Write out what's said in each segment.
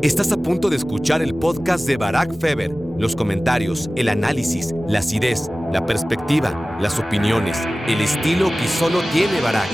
Estás a punto de escuchar el podcast de Barack Feber. Los comentarios, el análisis, la acidez, la perspectiva, las opiniones, el estilo que solo tiene Barack.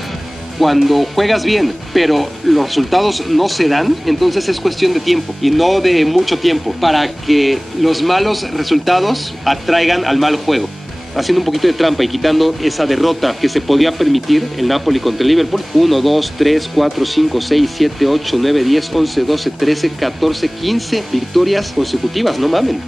Cuando juegas bien, pero los resultados no se dan, entonces es cuestión de tiempo y no de mucho tiempo para que los malos resultados atraigan al mal juego haciendo un poquito de trampa y quitando esa derrota que se podía permitir el Napoli contra el Liverpool. 1, 2, 3, 4, 5, 6, 7, 8, 9, 10, 11, 12, 13, 14, 15 victorias consecutivas, no mamen.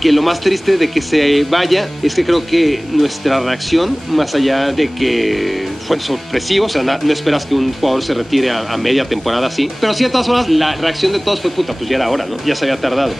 Que lo más triste de que se vaya es que creo que nuestra reacción, más allá de que fue sorpresivo, o sea, no, esperas que un jugador se retire a, a media temporada así, pero sí, de todas formas, la reacción de todos fue puta, pues ya era hora, ¿no? Ya se había tardado.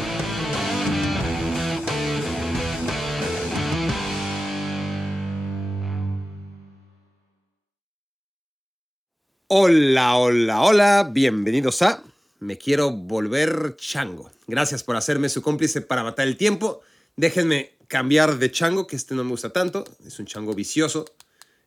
Hola, hola, hola, bienvenidos a Me quiero volver chango. Gracias por hacerme su cómplice para matar el tiempo. Déjenme cambiar de chango, que este no me gusta tanto. Es un chango vicioso.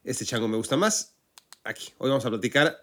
Este chango me gusta más. Aquí, hoy vamos a platicar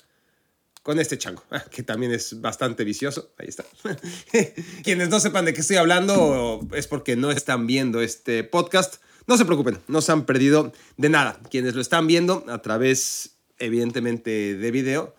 con este chango, que también es bastante vicioso. Ahí está. Quienes no sepan de qué estoy hablando es porque no están viendo este podcast. No se preocupen, no se han perdido de nada. Quienes lo están viendo a través evidentemente de video,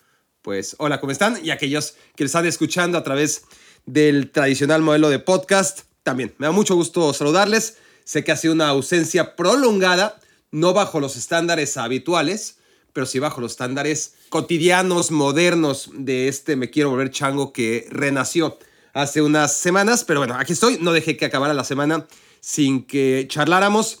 pues hola, ¿cómo están? Y aquellos que están escuchando a través del tradicional modelo de podcast, también me da mucho gusto saludarles. Sé que ha sido una ausencia prolongada, no bajo los estándares habituales, pero sí bajo los estándares cotidianos, modernos de este Me Quiero Volver Chango que renació hace unas semanas. Pero bueno, aquí estoy, no dejé que acabara la semana sin que charláramos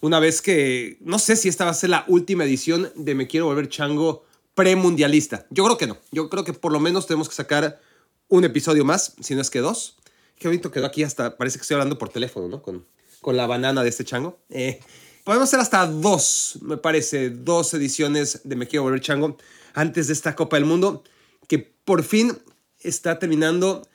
una vez que, no sé si esta va a ser la última edición de Me Quiero Volver Chango premundialista. Yo creo que no. Yo creo que por lo menos tenemos que sacar un episodio más, si no es que dos. Qué bonito quedó aquí hasta, parece que estoy hablando por teléfono, ¿no? Con, con la banana de este chango. Eh, podemos hacer hasta dos, me parece, dos ediciones de Me Quiero Volver Chango antes de esta Copa del Mundo, que por fin está terminando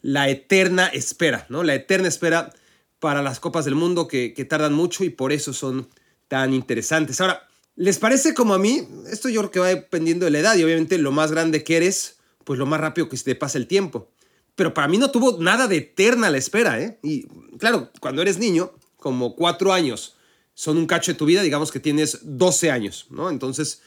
la eterna espera, ¿no? La eterna espera para las Copas del Mundo que, tardan mucho y por eso son tan interesantes. Ahora, ¿les parece como a mí? Esto yo creo que va dependiendo de la edad y obviamente lo más grande que eres, pues lo más rápido que se te pasa el tiempo. Pero para mí no tuvo nada de eterna la espera, ¿eh? Y claro, cuando eres niño, como cuatro años son un cacho de tu vida, digamos que tienes 12 años, ¿no? Entonces,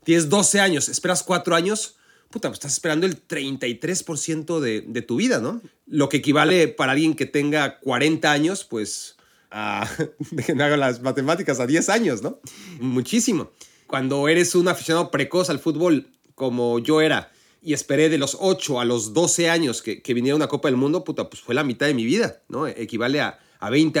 tienes 12 años, esperas cuatro años, puta, pues estás esperando el 33% de, de tu vida, ¿no? Lo que equivale para alguien que tenga 40 años, pues, a, déjenme hago las matemáticas, a 10 años, ¿no? Muchísimo. Cuando eres un aficionado precoz al fútbol, como yo era, y esperé de los 8 a los 12 años que, que viniera una Copa del Mundo, puta, pues fue la mitad de mi vida, ¿no? Equivale a, a 20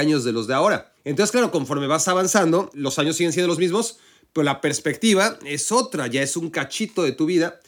años de los de ahora. Entonces, claro, conforme vas avanzando, los años siguen siendo los mismos, pero la perspectiva es otra, ya es un cachito de tu vida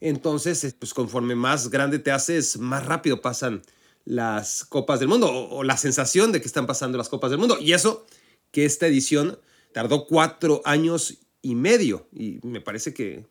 entonces, pues conforme más grande te haces, más rápido pasan las copas del mundo o, la sensación de que están pasando las copas del mundo. Y eso que esta edición tardó cuatro años y medio y me parece que,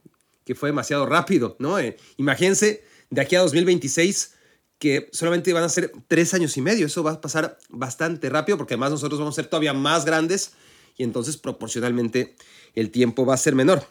que fue demasiado rápido, ¿no? Eh, imagínense de aquí a 2026 que solamente van a ser tres años y medio. Eso va a pasar bastante rápido porque además nosotros vamos a ser todavía más grandes y entonces proporcionalmente el tiempo va a ser menor.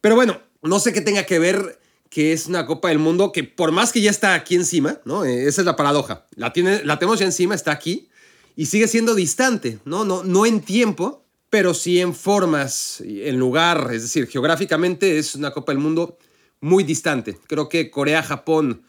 Pero bueno, no sé qué tenga que ver que es una Copa del Mundo que por más que ya está aquí encima, ¿no? Eh, esa es la paradoja. La, tiene, la tenemos ya encima, está aquí y sigue siendo distante, ¿no? No, no en tiempo, pero sí en formas, en lugar, es decir, geográficamente es una Copa del Mundo muy distante. Creo que Corea, Japón,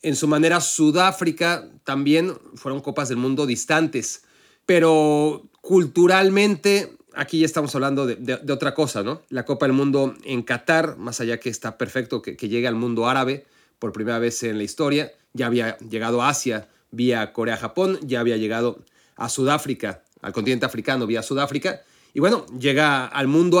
en su manera Sudáfrica también fueron Copas del Mundo distantes, pero culturalmente aquí ya estamos hablando de, otra cosa, ¿no? La Copa del Mundo en Qatar, más allá que está perfecto que, llegue al mundo árabe por primera vez en la historia, ya había llegado a Asia vía Corea-Japón, ya había llegado a Sudáfrica, al continente africano vía Sudáfrica, y bueno, llega al mundo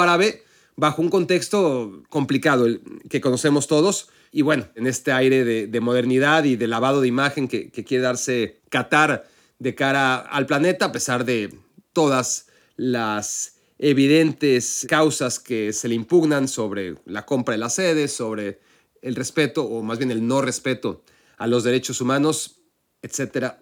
árabe bajo un contexto complicado, el que conocemos todos, y bueno, en este aire de, modernidad y de lavado de imagen que, que quiere darse Qatar de cara al planeta, a pesar de todas las evidentes causas que se le impugnan sobre la compra de las sedes, sobre el respeto o más bien el no respeto a los derechos humanos, etcétera,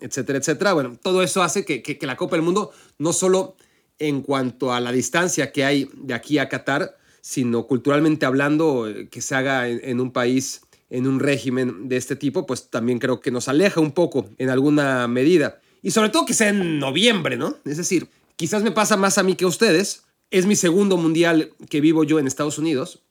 etcétera, etcétera. Bueno, todo eso hace que, la Copa del Mundo, no solo en cuanto a la distancia que hay de aquí a Qatar, sino culturalmente hablando, eh, que se haga en, un país en un régimen de este tipo, pues también creo que nos aleja un poco en alguna medida. Y sobre todo que sea en noviembre, ¿no? Es decir, quizás me pasa más a mí que a ustedes. Es mi segundo mundial que vivo yo en Estados Unidos.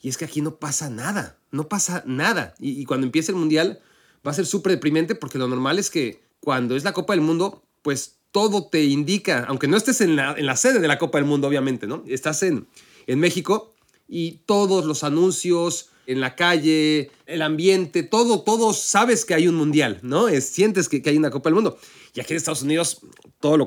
Y es que aquí no pasa nada, no pasa nada. Y, cuando empiece el mundial va a ser súper deprimente porque lo normal es que cuando es la Copa del Mundo, pues todo te indica, aunque no estés en la, sede de la Copa del Mundo, obviamente, ¿no? Estás en, en México y todos los anuncios, en la calle, el ambiente, todo, todo sabes que hay un mundial, ¿no? Es, sientes que, hay una Copa del Mundo. Y aquí en Estados Unidos, todo lo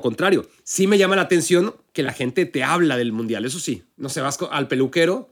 contrario. Sí me llama la atención que la gente te habla del mundial, eso sí. No se vas al peluquero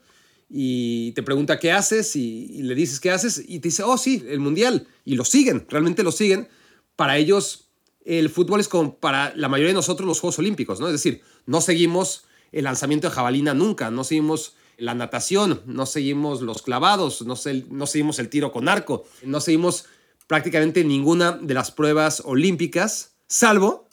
y te pregunta qué haces y, le dices qué haces y te dice, oh sí, el mundial. Y lo siguen, realmente lo siguen. Para ellos, el fútbol es como para la mayoría de nosotros los Juegos Olímpicos, ¿no? Es decir, no seguimos el lanzamiento de jabalina nunca, no seguimos la natación, no seguimos los clavados, no, no seguimos el tiro con arco, no seguimos prácticamente ninguna de las pruebas olímpicas, salvo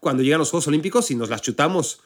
cuando llegan los Juegos Olímpicos y nos las chutamos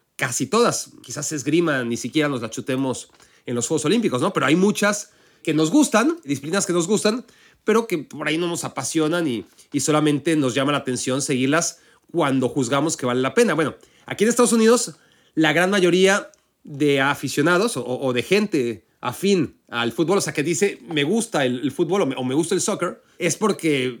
casi todas. Quizás esgrima, ni siquiera nos la chutemos en los Juegos Olímpicos, ¿no? Pero hay muchas que nos gustan, disciplinas que nos gustan, pero que por ahí no nos apasionan y, y solamente nos llama la atención seguirlas cuando juzgamos que vale la pena. Bueno, aquí en Estados Unidos, la gran mayoría de aficionados o, de gente afín al fútbol, o sea, que dice, me gusta el, fútbol o me, gusta el soccer, es porque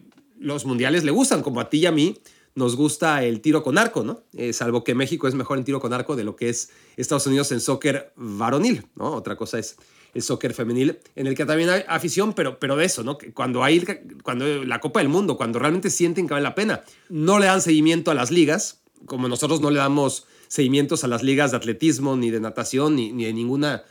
los mundiales le gustan, como a ti y a mí nos gusta el tiro con arco, ¿no? Eh, salvo que México es mejor en tiro con arco de lo que es Estados Unidos en soccer varonil, ¿no? Otra cosa es el soccer femenil, en el que también hay afición, pero, pero de eso, ¿no? Cuando hay cuando la Copa del Mundo, cuando realmente sienten que vale la pena, no le dan seguimiento a las ligas, como nosotros no le damos seguimientos a las ligas de atletismo, ni de natación, ni, ni de ninguna...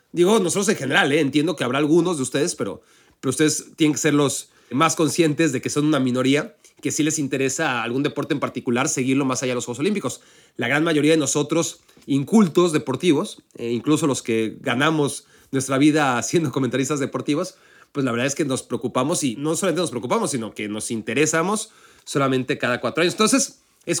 Digo, nosotros en general, ¿eh? entiendo que habrá algunos de ustedes, pero, pero ustedes tienen que ser los más conscientes de que son una minoría, que sí les interesa algún deporte en particular seguirlo más allá de los Juegos Olímpicos. La gran mayoría de nosotros, incultos deportivos, eh, incluso los que ganamos nuestra vida siendo comentaristas deportivos, pues la verdad es que nos preocupamos y no solamente nos preocupamos, sino que nos interesamos solamente cada cuatro años. Entonces, es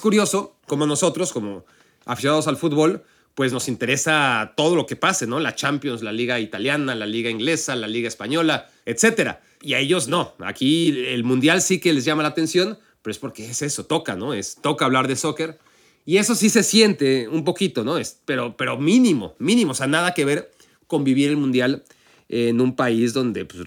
curioso como nosotros, como aficionados al fútbol, pues nos interesa todo lo que pase, ¿no? La Champions, la Liga Italiana, la Liga Inglesa, la Liga Española, etcétera. Y a ellos no. Aquí el Mundial sí que les llama la atención, pero es porque es eso, toca, ¿no? Es, toca hablar de soccer. Y eso sí se siente un poquito, ¿no? Es, pero, pero mínimo, mínimo. O sea, nada que ver con vivir el Mundial en un país donde pues,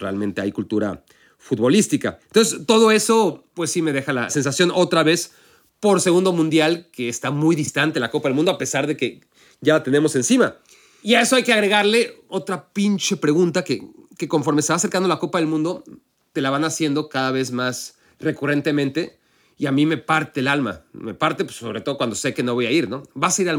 realmente hay cultura futbolística. Entonces, todo eso, pues sí me deja la sensación otra vez por segundo mundial, que está muy distante la Copa del Mundo, a pesar de que ya la tenemos encima. Y a eso hay que agregarle otra pinche pregunta que, que conforme se va acercando la Copa del Mundo, te la van haciendo cada vez más recurrentemente y a mí me parte el alma. Me parte, pues, sobre todo cuando sé que no voy a ir, ¿no? Vas a ir al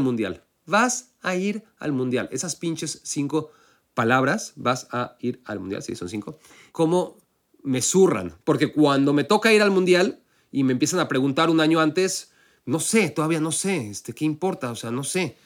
Mundial. Vas a ir al Mundial. Esas pinches cinco palabras, vas a ir al Mundial, sí, son cinco, como me zurran. Porque cuando me toca ir al Mundial, y me empiezan a preguntar un año antes, no sé, todavía no sé, este, ¿qué importa? O sea, no sé.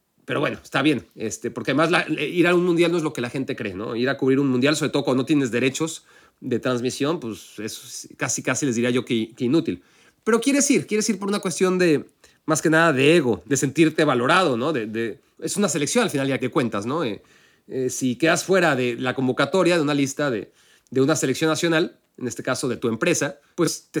Pero bueno, está bien, este, porque además ir a un mundial no es lo que la gente cree, ¿no? Ir a cubrir un mundial, sobre todo cuando no tienes derechos de transmisión, pues eso casi, casi les diría yo que, inútil. Pero quieres ir, quieres ir por una cuestión de, más que nada, de ego, de sentirte valorado, ¿no? De, es una selección al final ya que cuentas, ¿no? Eh, eh, si quedas fuera de la convocatoria de una lista de, de una selección nacional, en este caso de tu empresa, pues te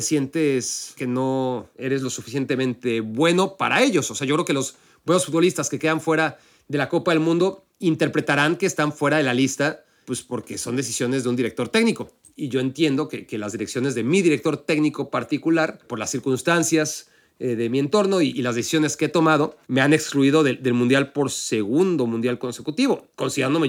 sientes que no eres lo suficientemente bueno para ellos. O sea, yo creo que los buenos futbolistas que quedan fuera de la Copa del Mundo interpretarán que están fuera de la lista, pues porque son decisiones de un director técnico. Y yo entiendo que, las direcciones de mi director técnico particular, por las circunstancias eh, de mi entorno y, las decisiones que he tomado, me han excluido del Mundial por segundo Mundial consecutivo, considerándome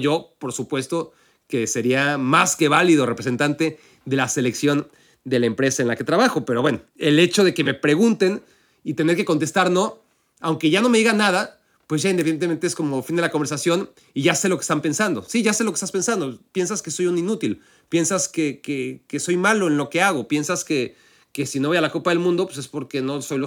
yo, por supuesto, que sería más que válido representante de la selección de la empresa en la que trabajo. Pero bueno, el hecho de que me pregunten y tener que contestar no, aunque ya no me digan nada, pues ya independientemente es como fin de la conversación y ya sé lo que están pensando. Sí, ya sé lo que estás pensando. Piensas que soy un inútil, piensas que, que, soy malo en lo que hago, piensas que, que si no voy a la Copa del Mundo, pues es porque no soy lo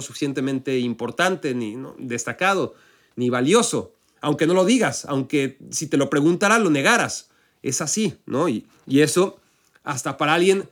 suficientemente importante, ni destacado, ni valioso. Aunque no lo digas, aunque si te lo preguntara, lo negaras es así, ¿no? Y, y eso, hasta para alguien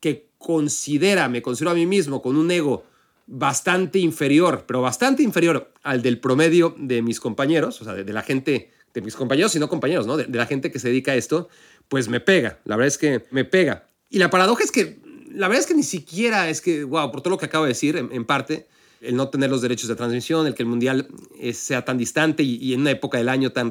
que considera, me considero a mí mismo con un ego bastante inferior, pero bastante inferior al del promedio de mis compañeros, o sea, de, la gente, de mis compañeros y no compañeros, ¿no? De, la gente que se dedica a esto, pues me pega, la verdad es que me pega. Y la paradoja es que la verdad es que ni siquiera es que, wow, por todo lo que acabo de decir, en, parte, el no tener los derechos de transmisión, el que el mundial eh, sea tan distante y, en una época del año tan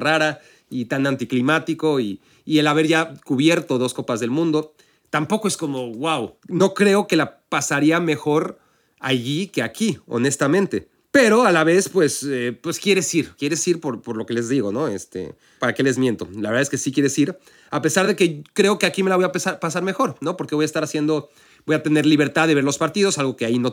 rara y tan anticlimático y, y el haber ya cubierto dos copas del mundo, tampoco es como, wow, no creo que la pasaría mejor allí que aquí, honestamente. Pero a la vez, pues, eh, pues quieres ir, quieres ir por, por lo que les digo, ¿no? Este, ¿Para qué les miento? La verdad es que sí quieres ir, a pesar de que creo que aquí me la voy a pasar mejor, ¿no? Porque voy a estar haciendo, voy a tener libertad de ver los partidos, algo que ahí no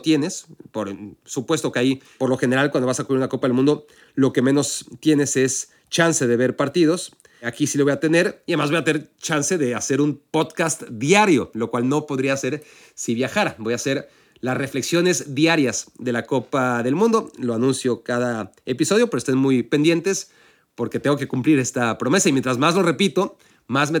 tienes. Por supuesto que ahí, por lo general, cuando vas a cubrir una Copa del Mundo, lo que menos tienes es chance de ver partidos. Aquí sí lo voy a tener y además voy a tener chance de hacer un podcast diario, lo cual no podría hacer si viajara. Voy a hacer las reflexiones diarias de la Copa del Mundo. Lo anuncio cada episodio, pero estén muy pendientes porque tengo que cumplir esta promesa y mientras más lo repito, más me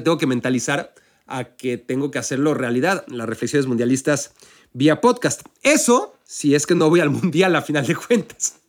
tengo que mentalizar a que tengo que hacerlo realidad, las reflexiones mundialistas vía podcast. Eso si es que no voy al mundial a final de cuentas.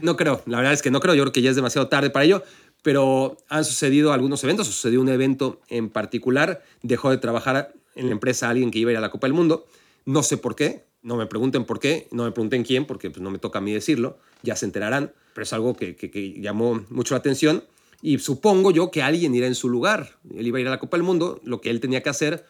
No creo, la verdad es que no creo, yo creo que ya es demasiado tarde para ello, pero han sucedido algunos eventos, sucedió un evento en particular, dejó de trabajar en la empresa alguien que iba a ir a la Copa del Mundo, no sé por qué, no me pregunten por qué, no me pregunten quién, porque pues, no me toca a mí decirlo, ya se enterarán, pero es algo que, llamó mucho la atención y supongo yo que alguien irá en su lugar. Él iba a ir a la Copa del Mundo, lo que él tenía que hacer,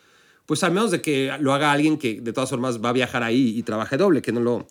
pues al menos de que lo haga alguien que de todas formas va a viajar ahí y trabaje doble, que no lo...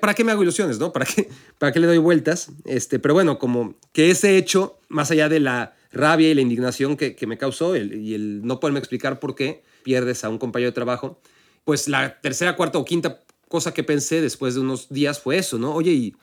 ¿Para qué me hago ilusiones, no? ¿Para qué, ¿Para qué le doy vueltas? Este, pero bueno, como que ese hecho, más allá de la rabia y la indignación que, me causó y el no poderme explicar por qué pierdes a un compañero de trabajo, pues la tercera, cuarta o quinta cosa que pensé después de unos días fue eso, ¿no? Oye, y,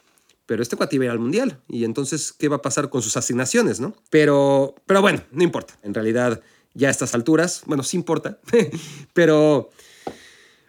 pero este cuate iba a ir al mundial. Y entonces, ¿qué va a pasar con sus asignaciones, no? Pero, pero bueno, no importa. En realidad, ya a estas alturas, bueno, sí importa. pero,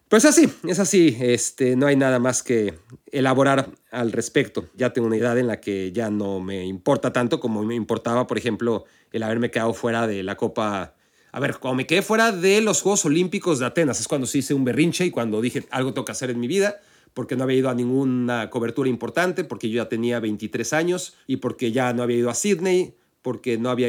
pues así, es así. Este, no hay nada más que elaborar al respecto. Ya tengo una edad en la que ya no me importa tanto como me importaba, por ejemplo, el haberme quedado fuera de la Copa a ver, cuando me quedé fuera de los Juegos Olímpicos de Atenas, es cuando sí hice un berrinche y cuando dije algo tengo que hacer en mi vida, porque no había ido a ninguna cobertura importante, porque yo ya tenía 23 años y porque ya no había ido a Sydney, porque no había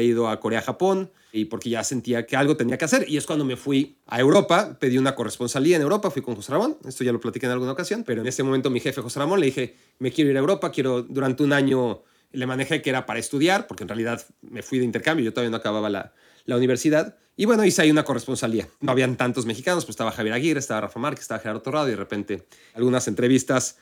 ido a Corea-Japón y porque ya sentía que algo tenía que hacer. Y es cuando me fui a Europa, pedí una corresponsalía en Europa, fui con José Ramón, esto ya lo platiqué en alguna ocasión, pero en ese momento mi jefe José Ramón le dije, me quiero ir a Europa, quiero durante un año, le manejé que era para estudiar, porque en realidad me fui de intercambio, yo todavía no acababa la, la universidad. Y bueno, hice ahí una corresponsalía. No habían tantos mexicanos, pues estaba Javier Aguirre, estaba Rafa Márquez, estaba Gerardo Torrado y de repente algunas entrevistas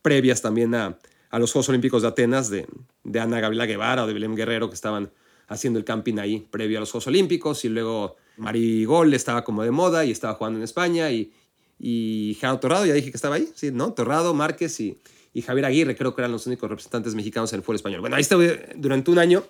previas también a, a los Juegos Olímpicos de Atenas de, de Ana Gabriela Guevara o de Belén Guerrero que estaban haciendo el camping ahí previo a los Juegos Olímpicos y luego Marigol estaba como de moda y estaba jugando en España y, y Gerardo Torrado, ya dije que estaba ahí, sí, ¿no? Torrado, Márquez y, y Javier Aguirre creo que eran los únicos representantes mexicanos en el fútbol español. Bueno, ahí estuve durante un año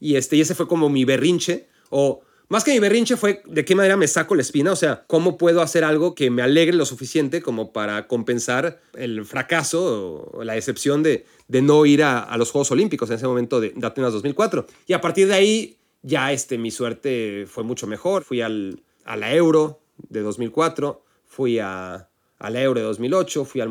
y, este, y ese fue como mi berrinche o más que mi berrinche fue de qué manera me saco la espina, o sea, cómo puedo hacer algo que me alegre lo suficiente como para compensar el fracaso o la decepción de, de no ir a, los Juegos Olímpicos en ese momento de, Atenas 2004. Y a partir de ahí ya este, mi suerte fue mucho mejor. Fui al, a la Euro de 2004, fui a, a la Euro de 2008, fui al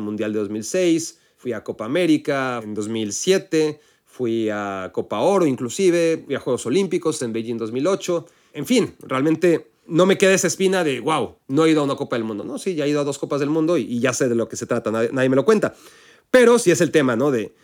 Mundial de 2006, fui a Copa América en 2007, fui a Copa Oro inclusive, fui a Juegos Olímpicos en Beijing 2008 en fin, realmente no me queda esa espina de, wow, no he ido a una Copa del Mundo. No, sí, ya he ido a dos Copas del Mundo y, ya sé de lo que se trata, nadie, me lo cuenta. Pero sí es el tema, ¿no? De,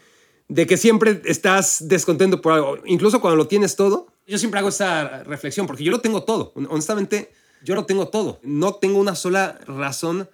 de que siempre estás descontento por algo, incluso cuando lo tienes todo. Yo siempre hago esa reflexión, porque yo lo tengo todo. Honestamente, yo lo tengo todo. No tengo una sola razón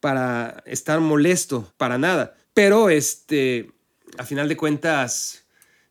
para estar molesto, para nada. Pero, este, a final de cuentas,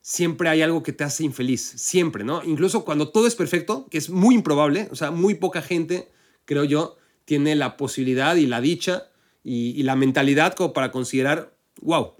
siempre hay algo que te hace infeliz, siempre, ¿no? Incluso cuando todo es perfecto, que es muy improbable, o sea, muy poca gente, creo yo, tiene la posibilidad y la dicha y, la mentalidad como para considerar, wow,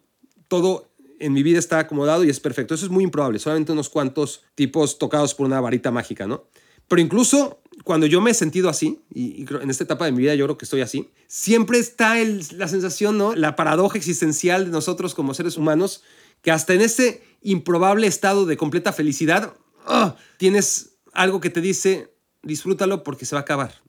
todo en mi vida está acomodado y es perfecto. Eso es muy improbable, solamente unos cuantos tipos tocados por una varita mágica, ¿no? Pero incluso cuando yo me he sentido así, y, en esta etapa de mi vida yo creo que estoy así, siempre está la sensación, ¿no? La paradoja existencial de nosotros como seres humanos, que hasta en ese improbable estado de completa felicidad, ¡ah! tienes algo que te dice, disfrútalo porque se va a acabar.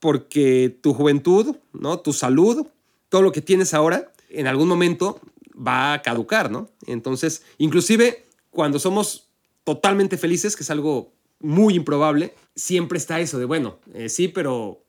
Porque tu juventud, ¿no? tu salud, todo lo que tienes ahora, en algún momento va a caducar, ¿no? Entonces, inclusive cuando somos totalmente felices, que es algo muy improbable, siempre está eso de, bueno, eh, sí, pero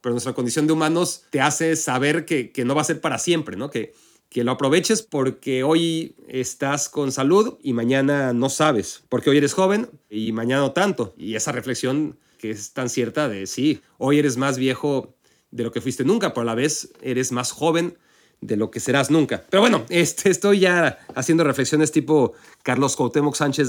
pero nuestra condición de humanos te hace saber que, que no va a ser para siempre, ¿no? Que, que lo aproveches porque hoy estás con salud y mañana no sabes, porque hoy eres joven y mañana no tanto. Y esa reflexión que es tan cierta de sí, hoy eres más viejo de lo que fuiste nunca, pero a la vez eres más joven de lo que serás nunca. Pero bueno, este, estoy ya haciendo reflexiones tipo Carlos Cuauhtémoc Sánchez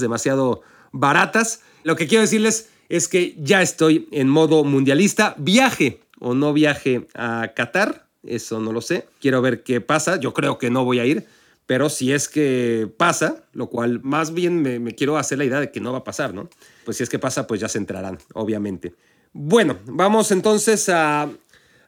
demasiado baratas. Lo que quiero decirles es que ya estoy en modo mundialista. Viaje o no viaje a Qatar, eso no lo sé. Quiero ver qué pasa. Yo creo que no voy a ir. Pero si es que pasa, lo cual más bien me, quiero hacer la idea de que no va a pasar, ¿no? Pues si es que pasa, pues ya se entrarán, obviamente. Bueno, vamos entonces a,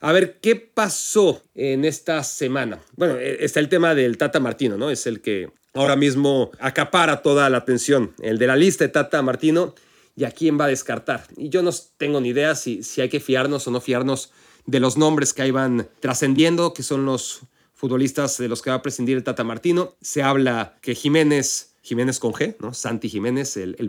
a ver qué pasó en esta semana. Bueno, e, está el tema del Tata Martino, ¿no? Es el que ahora mismo acapara toda la atención. El de la lista de Tata Martino y a quién va a descartar. Y yo no tengo ni idea si, si hay que fiarnos o no fiarnos de los nombres que ahí van trascendiendo, que son los futbolistas de los que va a prescindir el Tata Martino. Se habla que Jiménez, Jiménez con G, ¿no? Santi Jiménez, el,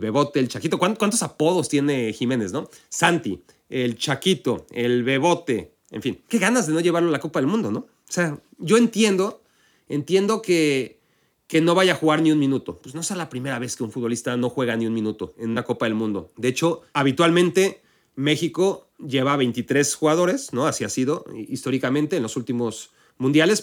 Bebote, el Chaquito. ¿Cuántos apodos tiene Jiménez, no? Santi, el Chaquito, el Bebote, en fin. Qué ganas de no llevarlo a la Copa del Mundo, ¿no? O sea, yo entiendo, entiendo que, que no vaya a jugar ni un minuto. Pues no es la primera vez que un futbolista no juega ni un minuto en una Copa del Mundo. De hecho, habitualmente México lleva 23 jugadores, ¿no? Así ha sido históricamente en los últimos mundiales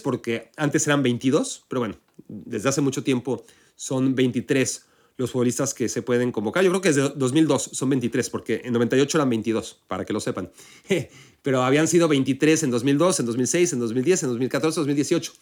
porque antes eran 22, pero bueno, desde hace mucho tiempo son 23 los futbolistas que se pueden convocar. Yo creo que desde 2002 son 23, porque en 98 eran 22, para que lo sepan. Pero habían sido 23 en 2002, en 2006, en 2010, en 2014, 2018.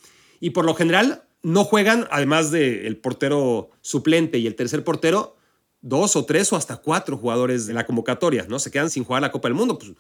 Y por lo general no juegan, además del portero suplente y el tercer portero, dos o tres o hasta cuatro jugadores de la convocatoria, ¿no? Se quedan sin jugar la Copa del Mundo. Pues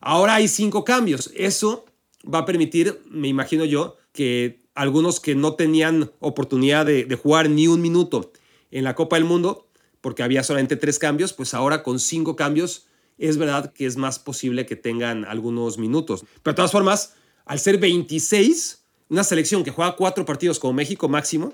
ahora hay cinco cambios. Eso va a permitir, me imagino yo, que algunos que no tenían oportunidad de, jugar ni un minuto en la Copa del Mundo, porque había solamente tres cambios, pues ahora con cinco cambios es verdad que es más posible que tengan algunos minutos. Pero de todas formas, al ser 26, una selección que juega cuatro partidos como México máximo,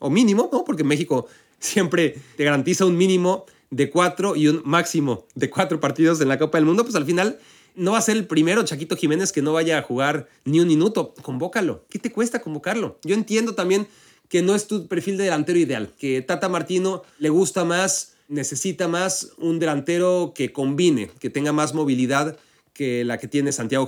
o mínimo, ¿no? Porque México siempre te garantiza un mínimo de cuatro y un máximo de cuatro partidos en la Copa del Mundo, pues al final no va a ser el primero Chaquito Jiménez que no vaya a jugar ni un minuto. Convócalo. ¿Qué te cuesta convocarlo? Yo entiendo también que no es tu perfil de delantero ideal, que Tata Martino le gusta más, necesita más un delantero que combine, que tenga más movilidad que la que tiene Santiago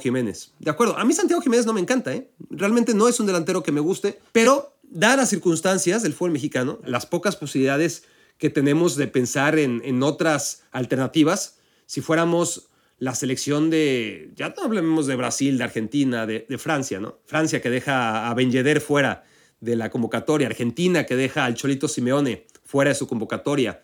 Jiménez. De acuerdo, a mí Santiago Jiménez no me encanta, ¿eh? realmente no es un delantero que me guste, pero dadas las circunstancias del fútbol mexicano, las pocas posibilidades que tenemos de pensar en, en otras alternativas, si fuéramos la selección de, ya no hablemos de Brasil, de Argentina, de, Francia, ¿no? Francia que deja a Ben Yedder fuera de la convocatoria, Argentina que deja al Cholito Simeone fuera de su convocatoria.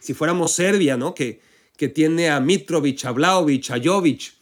Si fuéramos Serbia, ¿no? Que, que tiene a Mitrovic, a Vlaovic, a Jovic.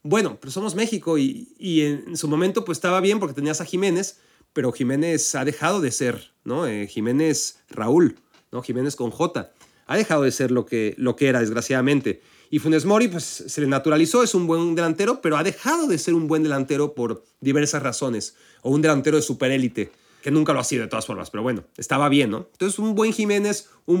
Bueno, pero somos México y, y, en su momento pues estaba bien porque tenías a Jiménez, pero Jiménez ha dejado de ser, ¿no? Eh, Jiménez Raúl, ¿no? Jiménez con J. Ha dejado de ser lo que, lo que era, desgraciadamente. Y Funes Mori pues, se le naturalizó, es un buen delantero, pero ha dejado de ser un buen delantero por diversas razones. O un delantero de superélite, que nunca lo ha sido de todas formas, pero bueno, estaba bien, ¿no? Entonces, un buen Jiménez, un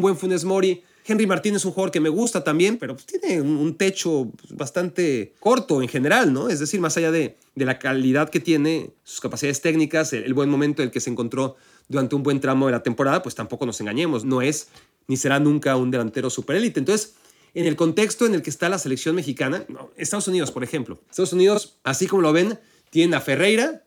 buen Funes Mori. Henry Martínez es un jugador que me gusta también, pero pues, tiene un, techo bastante corto en general, ¿no? Es decir, más allá de, de la calidad que tiene, sus capacidades técnicas, el, buen momento en el que se encontró durante un buen tramo de la temporada, pues tampoco nos engañemos, no es ni será nunca un delantero superélite. Entonces, en el contexto en el que está la selección mexicana, Estados Unidos, por ejemplo. Estados Unidos, así como lo ven, tiene a Ferreira,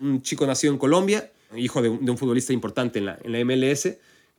un chico nacido en Colombia, hijo de un, futbolista importante en la, en la, MLS,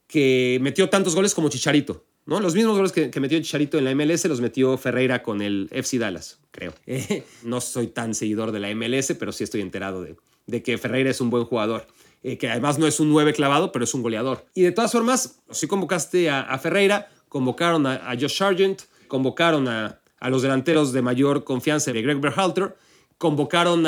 que metió tantos goles como Chicharito. ¿No? Los mismos goles que, metió Chicharito en la MLS los metió Ferreira con el FC Dallas, creo. no soy tan seguidor de la MLS, pero sí estoy enterado de, de que Ferreira es un buen jugador. Eh, que además no es un 9 clavado, pero es un goleador. Y de todas formas, si convocaste a, Ferreira, convocaron a, a Josh Sargent, convocaron a, los delanteros de mayor confianza de Greg Berhalter, convocaron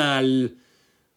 al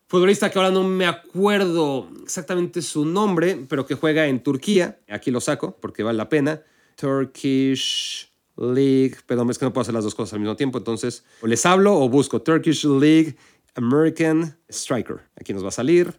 futbolista que ahora no me acuerdo exactamente su nombre, pero que juega en Turquía, aquí lo saco porque vale la pena, Turkish League, perdón, es que no puedo hacer las dos cosas al mismo tiempo, entonces o les hablo o busco Turkish League American Striker, aquí nos va a salir,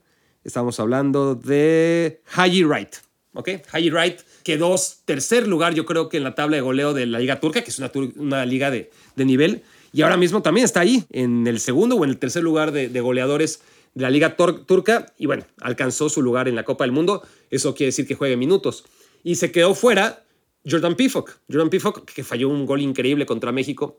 estamos hablando de Haji Wright, ¿ok? Haji Wright quedó tercer lugar, yo creo que en la tabla de goleo de la Liga Turca, que es una, una liga de, de nivel, y ahora mismo también está ahí, en el segundo o en el tercer lugar de, goleadores de la Liga Turca y bueno, alcanzó su lugar en la Copa del Mundo, eso quiere decir que juegue minutos. Y se quedó fuera Jordan Pifok, Jordan Pifok que falló un gol increíble contra México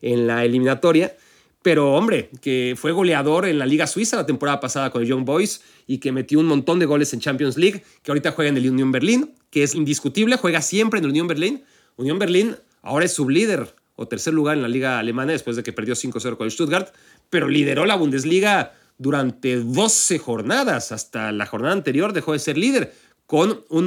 en la eliminatoria, pero hombre, que fue goleador en la Liga Suiza la temporada pasada con el Young Boys y que metió un montón de goles en Champions League, que ahorita juega en el Unión Berlín, que es indiscutible, juega siempre en el Unión Berlín. Unión Berlín ahora es sublíder o tercer lugar en la liga alemana después de que perdió 5-0 con el Stuttgart, pero lideró la Bundesliga durante 12 jornadas. Hasta la jornada anterior dejó de ser líder con un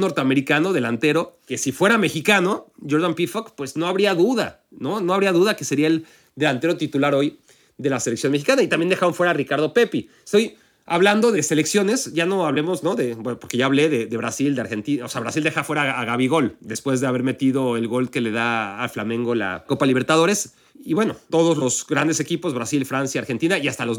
norteamericano delantero que si fuera mexicano, Jordan Pifok, pues no habría duda, ¿no? No habría duda que sería el delantero titular hoy de la selección mexicana. Y también dejaron fuera a Ricardo Pepi. Estoy hablando de selecciones, ya no hablemos, ¿no? De, porque ya hablé de, Brasil, de Argentina. O sea, Brasil deja fuera a Gabigol después de haber metido el gol que le da al Flamengo la Copa Libertadores. Y bueno, todos los grandes equipos, Brasil, Francia, Argentina y hasta los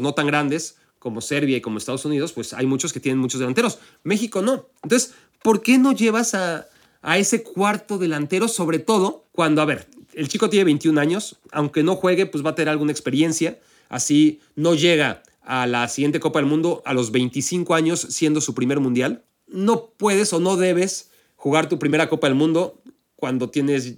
no tan grandes como Serbia y como Estados Unidos, pues hay muchos que tienen muchos delanteros. México no. Entonces, ¿por qué no llevas a, a ese cuarto delantero? Sobre todo cuando, a ver, el chico tiene 21 años, aunque no juegue, pues va a tener alguna experiencia. Así no llega a la siguiente Copa del Mundo a los 25 años siendo su primer mundial. No puedes o no debes jugar tu primera Copa del Mundo cuando tienes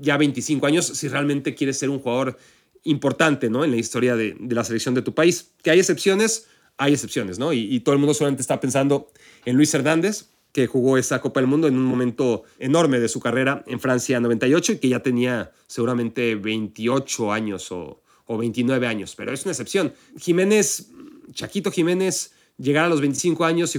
ya 25 años si realmente quieres ser un jugador importante ¿no? en la historia de, la selección de tu país. Que hay excepciones, hay excepciones, ¿no? Y, todo el mundo solamente está pensando en Luis Hernández, que jugó esa Copa del Mundo en un momento enorme de su carrera en Francia 98 y que ya tenía seguramente 28 años o, o 29 años, pero es una excepción. Jiménez Chaquito Jiménez llegar a los 25 años y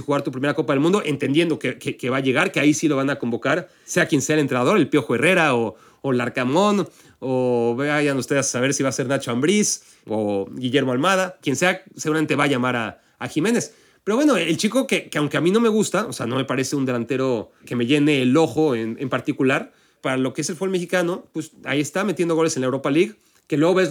jugar tu primera Copa del Mundo, entendiendo que, que, va a llegar, que ahí sí lo van a convocar, sea quien sea el entrenador, el Piojo Herrera o, o Larcamón, o vayan ustedes a saber si va a ser Nacho Ambriz o Guillermo Almada, quien sea, seguramente va a llamar a, a Jiménez. Pero bueno, el chico que, que, aunque a mí no me gusta, o sea, no me parece un delantero que me llene el ojo en, en particular, para lo que es el fútbol mexicano, pues ahí está metiendo goles en la Europa League que luego ves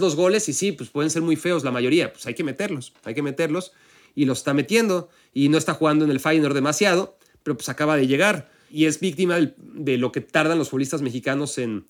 los goles y sí, pues pueden ser muy feos la mayoría, pues hay que meterlos, hay que meterlos y los está metiendo y no está jugando en el Feyenoord demasiado, pero pues acaba de llegar y es víctima de lo que tardan los futbolistas mexicanos en,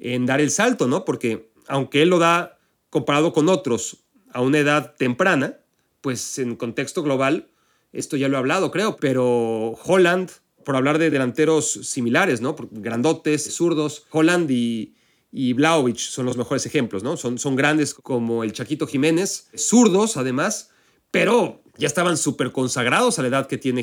en dar el salto, ¿no? Porque aunque él lo da comparado con otros a una edad temprana, pues en contexto global, esto ya lo he hablado, creo, pero Holland, por hablar de delanteros similares, ¿no? Grandotes, zurdos, Holland y, y Blaovic son los mejores ejemplos, ¿no? Son, son grandes como el Chaquito Jiménez, zurdos además, pero ya estaban súper consagrados a la edad que tiene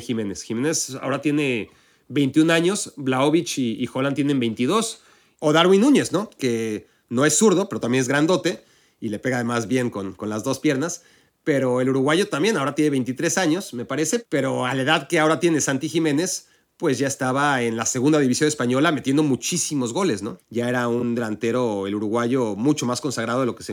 Jiménez. Jiménez ahora tiene 21 años, Blaovic y, y Holland tienen 22. O Darwin Núñez, ¿no? Que no es zurdo, pero también es grandote y le pega además bien con, con las dos piernas. Pero el uruguayo también ahora tiene 23 años, me parece, pero a la edad que ahora tiene Santi Jiménez, pues ya estaba en la segunda división española metiendo muchísimos goles, ¿no? Ya era un delantero, el uruguayo, mucho más consagrado de lo que se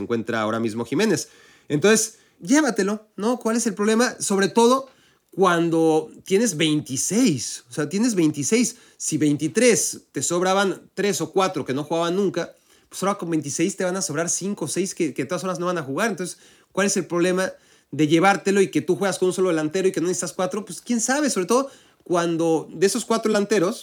encuentra ahora mismo Jiménez. Entonces, llévatelo, ¿no? ¿Cuál es el problema? Sobre todo cuando tienes 26, o sea, tienes 26, si 23 te sobraban 3 o 4 que no jugaban nunca, pues ahora con 26 te van a sobrar 5 o 6 que, que todas horas no van a jugar. Entonces, ¿cuál es el problema de llevártelo y que tú juegas con un solo delantero y que no necesitas 4? Pues quién sabe, sobre todo cuando de esos cuatro delanteros,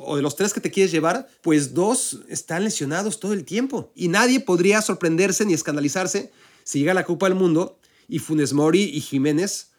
o de los tres que te quieres llevar, pues dos están lesionados todo el tiempo. Y nadie podría sorprenderse ni escandalizarse si llega la Copa del Mundo y Funes Mori y Jiménez,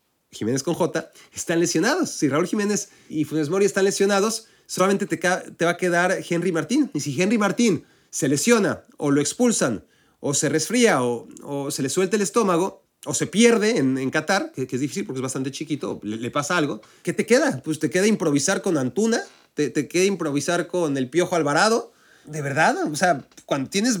Jiménez con J, están lesionados. Si Raúl Jiménez y Funes Mori están lesionados, solamente te, va a quedar Henry Martín. Y si Henry Martín se lesiona o lo expulsan o se resfría o, se le suelta el estómago, o se pierde en, en Qatar, que, es difícil porque es bastante chiquito, le, pasa algo, ¿qué te queda? Pues te queda improvisar con Antuna, te, te, queda improvisar con el Piojo Alvarado. De verdad, o sea, cuando tienes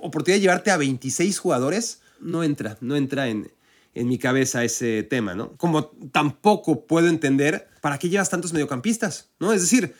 oportunidad de llevarte a 26 jugadores, no entra, no entra en, en mi cabeza ese tema, ¿no? Como tampoco puedo entender para qué llevas tantos mediocampistas, ¿no? Es decir,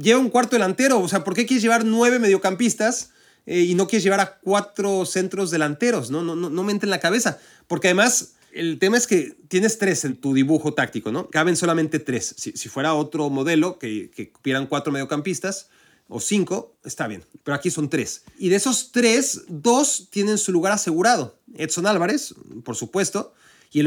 lleva un cuarto delantero, o sea, ¿por qué quieres llevar nueve mediocampistas? Eh, y no quieres llevar a cuatro centros delanteros, ¿no? No, no, no me entra en la cabeza. Porque además, el tema es que tienes tres en tu dibujo táctico, ¿no? Caben solamente tres. Si, fuera otro modelo, que, que cupieran cuatro mediocampistas o cinco, está bien. Pero aquí son tres. Y de esos tres, dos tienen su lugar asegurado. Edson Álvarez, por supuesto, y el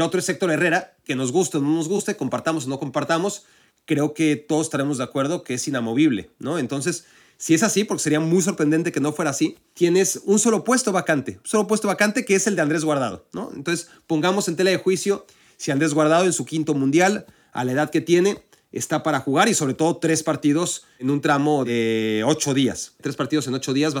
otro es Héctor Herrera, que nos guste o no nos guste, compartamos o no compartamos, creo que todos estaremos de acuerdo que es inamovible, ¿no? Entonces, Si es así, porque sería muy sorprendente que no fuera así, tienes un solo puesto vacante, un solo puesto vacante que es el de Andrés Guardado, ¿no? Entonces, pongamos en tela de juicio si Andrés Guardado en su quinto mundial, a la edad que tiene, está para jugar y sobre todo tres partidos en un tramo de ocho días. Tres partidos en ocho días va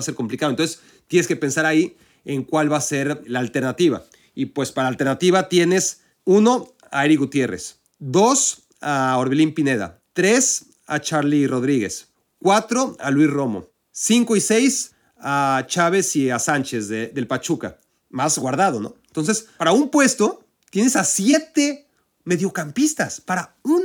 a ser complicado. Entonces, tienes que pensar ahí en cuál va a ser la alternativa. Y pues para alternativa tienes uno a Eric Gutiérrez, dos a Orbelín Pineda, tres a Charlie Rodríguez, 4 a Luis Romo, 5 y 6 a Chávez y a Sánchez del Pachuca, más guardado, ¿no? Entonces, para un puesto, tienes a 7 mediocampistas, para un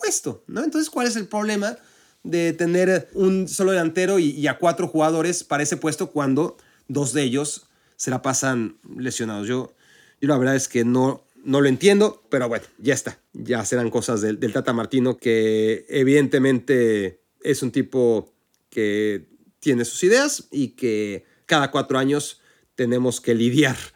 puesto, ¿no? Entonces, ¿cuál es el problema de tener un solo delantero y, a cuatro jugadores para ese puesto cuando dos de ellos se la pasan lesionados? Yo, yo la verdad es que no, no lo entiendo, pero bueno, ya está. Ya serán cosas del, del Tata Martino que evidentemente es un tipo que tiene sus ideas y que cada cuatro años tenemos que lidiar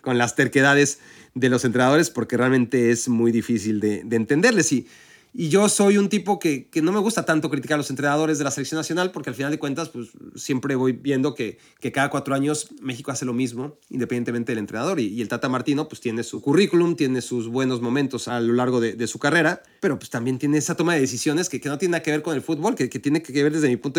con las terquedades de los entrenadores porque realmente es muy difícil de, de entenderles. Y y yo soy un tipo que, que, no me gusta tanto criticar a los entrenadores de la selección nacional porque al final de cuentas pues, siempre voy viendo que, que cada cuatro años México hace lo mismo independientemente del entrenador. Y, el Tata Martino pues tiene su currículum, tiene sus buenos momentos a lo largo de, su carrera, pero pues también tiene esa toma de decisiones que, que, no tiene nada que ver con el fútbol, que, que tiene que ver desde mi punto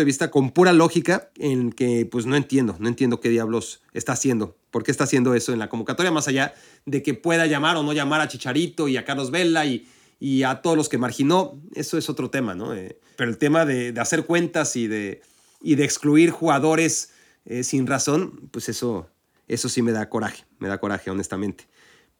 de vista con pura lógica en que pues no entiendo, no entiendo qué diablos está haciendo. ¿Por qué está haciendo eso en la convocatoria? Más allá de que pueda llamar o no llamar a Chicharito y a Carlos Vela y y a todos los que marginó, eso es otro tema, ¿no? Eh, pero el tema de, hacer cuentas y de, y de excluir jugadores eh, sin razón, pues eso, eso sí me da coraje, me da coraje, honestamente.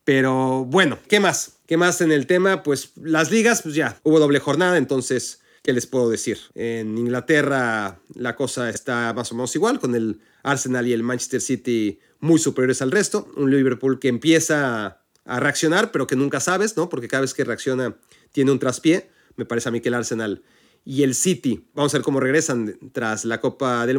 Pero bueno, ¿qué más? ¿Qué más en el tema? Pues las ligas, pues ya, hubo doble jornada, entonces, ¿qué les puedo decir? En Inglaterra la cosa está más o menos igual, con el Arsenal y el Manchester City muy superiores al resto. Un Liverpool que empieza a reaccionar, pero que nunca sabes, ¿no? Porque cada vez que reacciona tiene un traspié. Me parece a mí que el Arsenal y el City, vamos a ver cómo regresan tras la Copa del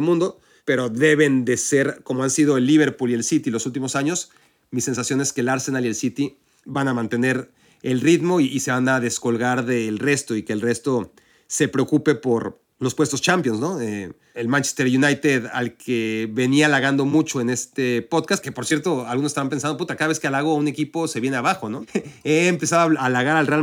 Mundo, pero deben de ser como han sido el Liverpool y el City los últimos años. Mi sensación es que el Arsenal y el City van a mantener el ritmo y, y se van a descolgar del resto y que el resto se preocupe por, los puestos champions, ¿no? Eh, el Manchester United al que venía halagando mucho en este podcast, que por cierto, algunos estaban pensando, puta, cada vez que halago a un equipo se viene abajo, ¿no? He empezado a halagar al Real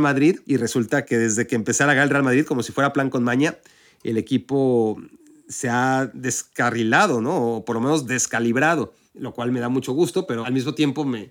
Madrid y resulta que desde que empecé a halagar al Real Madrid, como si fuera plan con maña, el equipo se ha descarrilado, ¿no? O por lo menos descalibrado, lo cual me da mucho gusto, pero al mismo tiempo me,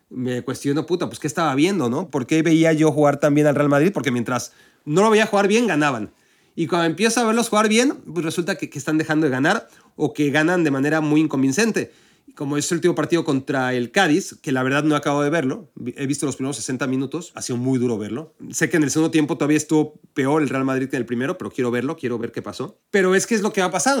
me cuestiono, puta, pues ¿qué estaba viendo, no? ¿Por qué veía yo jugar tan bien al Real Madrid? Porque mientras no lo veía jugar bien, ganaban. Y cuando empiezo a verlos jugar bien, pues resulta que, que están dejando de ganar o que ganan de manera muy inconvincente. Como es el último partido contra el Cádiz, que la verdad no acabo de verlo, he visto los primeros 60 minutos, ha sido muy duro verlo. Sé que en el segundo tiempo todavía estuvo peor el Real Madrid que en el primero, pero quiero verlo, quiero ver qué pasó. Pero es que es lo que ha pasado,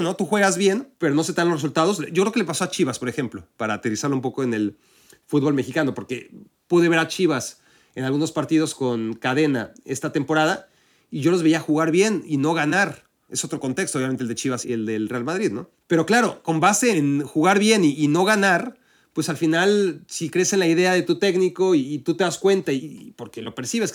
¿no? Tú juegas bien, pero no se te dan los resultados. Yo creo que le pasó a Chivas, por ejemplo, para aterrizarlo un poco en el fútbol mexicano, porque pude ver a Chivas en algunos partidos con cadena esta temporada y yo los veía jugar bien y no ganar. Es otro contexto, obviamente, el de Chivas y el del Real Madrid, ¿no? Pero claro, con base en jugar bien y, no ganar, pues al final, si crees en la idea de tu técnico y, tú te das cuenta y, porque lo percibes que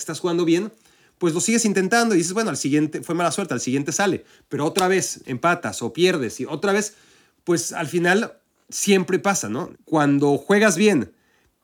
estás jugando bien, pues lo sigues intentando y dices, bueno, al siguiente fue mala suerte, al siguiente sale, pero otra vez empatas o pierdes y otra vez, pues al final siempre pasa, ¿no? Cuando juegas bien,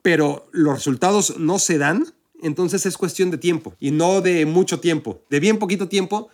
pero los resultados no se dan, entonces es cuestión de tiempo y no de mucho tiempo, de bien poquito tiempo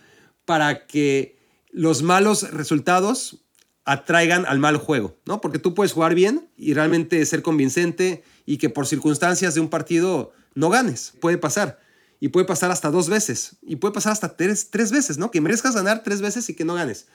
para que los malos resultados atraigan al mal juego, ¿no? Porque tú puedes jugar bien y realmente ser convincente y que por circunstancias de un partido no ganes. Puede pasar. Y puede pasar hasta dos veces. Y puede pasar hasta tres, tres veces, ¿no? Que merezcas ganar tres veces y que no ganes.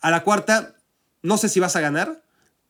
A la cuarta, no sé si vas a ganar,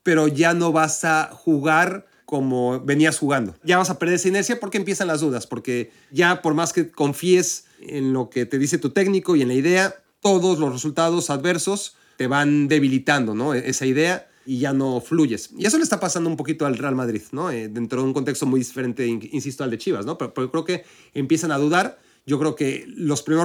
pero ya no vas a jugar como venías jugando. Ya vas a perder esa inercia porque empiezan las dudas, porque ya por más que confíes en lo que te dice tu técnico y en la idea, todos los resultados adversos te van debilitando, ¿no? E-, esa idea y ya no fluyes. Y eso le está pasando un poquito al Real Madrid, ¿no? Eh, dentro de un contexto muy diferente, insisto, al de Chivas, ¿no? Pero, pero creo que empiezan a dudar. Yo creo que los primeros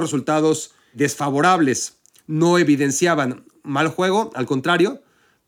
resultados desfavorables no evidenciaban mal juego, al contrario,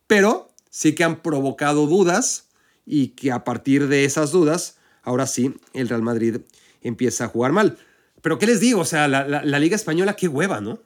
pero sí que han provocado dudas y que a partir de esas dudas, ahora sí, el Real Madrid empieza a jugar mal. Pero ¿qué les digo? O sea, la, la, Liga Española, qué hueva, ¿no?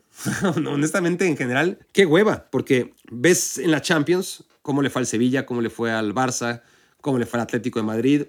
Honestamente, en general, qué hueva, porque ves en la Champions cómo le fue al Sevilla, cómo le fue al Barça, cómo le fue al Atlético de Madrid,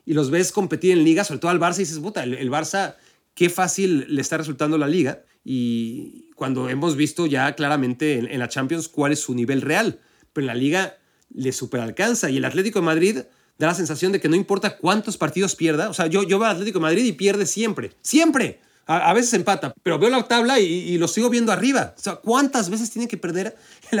y los ves competir en liga, sobre todo al Barça, y dices, puta, el, Barça, qué fácil le está resultando la liga, y cuando hemos visto ya claramente en, en la Champions cuál es su nivel real, pero en la liga le superalcanza, y el Atlético de Madrid da la sensación de que no importa cuántos partidos pierda. O sea, yo, yo veo al Atlético de Madrid y pierde siempre. ¡Siempre! A, veces empata, pero veo la tabla y, lo sigo viendo arriba. O sea, ¿cuántas veces tiene que perder el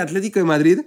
Atlético de Madrid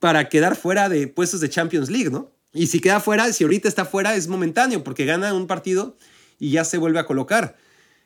para quedar fuera de puestos de Champions League, no? Y si queda fuera, si ahorita está fuera, es momentáneo, porque gana un partido y ya se vuelve a colocar.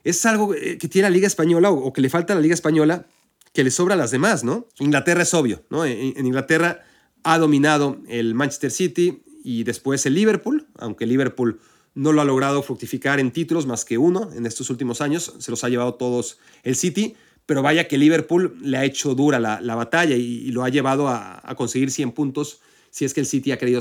Es algo eh, que tiene la Liga Española o, que le falta a la Liga Española que le sobra a las demás, ¿no? Inglaterra es obvio, ¿no? en Inglaterra ha dominado el Manchester City, y después el Liverpool, aunque Liverpool no lo ha logrado fructificar en títulos más que uno en estos últimos años, se los ha llevado todos el City, pero vaya que Liverpool le ha hecho dura la, batalla y, lo ha llevado a, conseguir 100 puntos si es que el City ha querido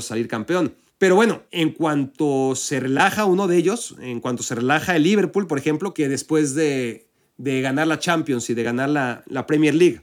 salir campeón. Pero bueno, en cuanto se relaja uno de ellos, en cuanto se relaja el Liverpool, por ejemplo, que después de, ganar la Champions y de ganar la, Premier League,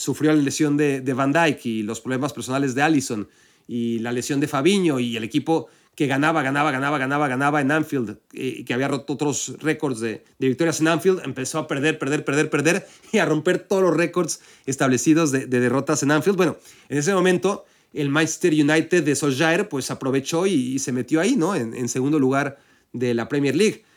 sufrió la lesión de, de Van Dijk y los problemas personales de Allison y la lesión de Fabiño y el equipo que ganaba, ganaba, ganaba, ganaba, ganaba en Anfield eh, y que había roto otros récords de, victorias en Anfield, empezó a perder, perder, perder, perder y a romper todos los récords establecidos de, derrotas en Anfield. Bueno, en ese momento el Manchester United de Solskjaer pues aprovechó y, se metió ahí, ¿no? En, segundo lugar de la Premier League.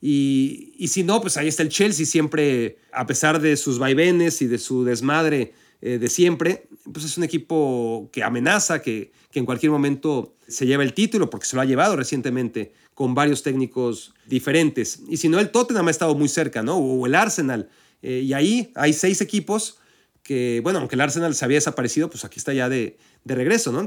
Y, y, si no, pues ahí está el Chelsea siempre, a pesar de sus vaivenes y de su desmadre eh, de siempre, pues es un equipo que amenaza, que, que en cualquier momento se lleva el título, porque se lo ha llevado recientemente con varios técnicos diferentes. Y si no, el Tottenham ha estado muy cerca, ¿no? O el Arsenal. Eh, y ahí hay seis equipos que, bueno, aunque el Arsenal se había desaparecido, pues aquí está ya de, de regreso, ¿no?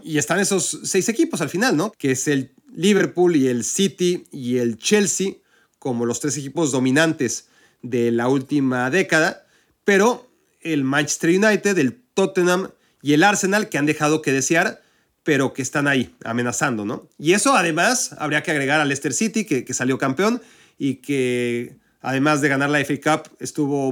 Y están esos seis equipos al final, ¿no? Que es el Liverpool y el City y el Chelsea como los tres equipos dominantes de la última década, pero el Manchester United, el Tottenham y el Arsenal que han dejado que desear, pero que están ahí amenazando, ¿no? Y eso además habría que agregar al Leicester City, que, salió campeón y que además de ganar la FA Cup, estuvo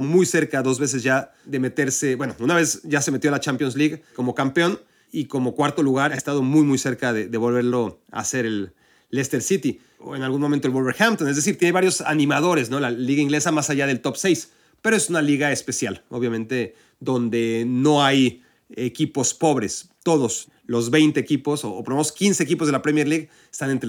muy cerca dos veces ya de meterse, bueno, una vez ya se metió a la Champions League como campeón y como cuarto lugar ha estado muy muy cerca de, de volverlo a hacer el Leicester City o en algún momento el Wolverhampton, es decir, tiene varios animadores, ¿no? La liga inglesa más allá del top 6 pero es una liga especial, obviamente, donde no hay equipos pobres. Todos los 20 equipos, o, por lo menos 15 equipos de la Premier League, están entre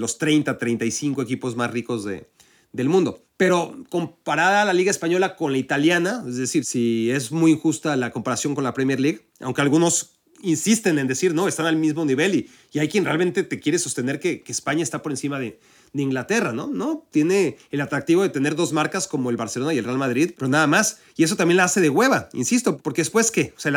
los 30, 35 equipos más ricos de, del mundo. Pero comparada la Liga Española con la italiana, es decir, si es muy injusta la comparación con la Premier League, aunque algunos insisten en decir, no, están al mismo nivel y, y hay quien realmente te quiere sostener que España está por encima de, de Inglaterra, ¿no? ¿no? Tiene el atractivo de tener dos marcas como el Barcelona y el Real Madrid, pero nada más. Y eso también la hace de hueva, insisto, porque después qué? O sea, el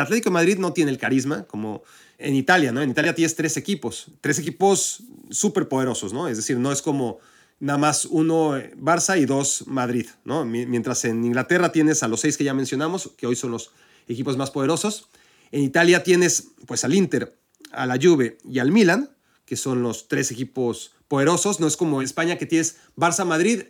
Atlético Madrid no tiene el carisma como en Italia, ¿no? En Italia tienes tres equipos, tres equipos súper poderosos, ¿no? Es decir, no es como nada más uno eh, Barça y dos Madrid, ¿no? Mientras en Inglaterra tienes a los seis que ya mencionamos, que hoy son los equipos más poderosos. En Italia tienes pues al Inter, a la Juve y al Milan, que son los tres equipos poderosos, no es como España que tienes Barça-Madrid,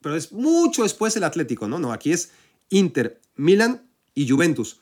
pero es mucho después el Atlético, ¿no? No, aquí es Inter, Milan y Juventus.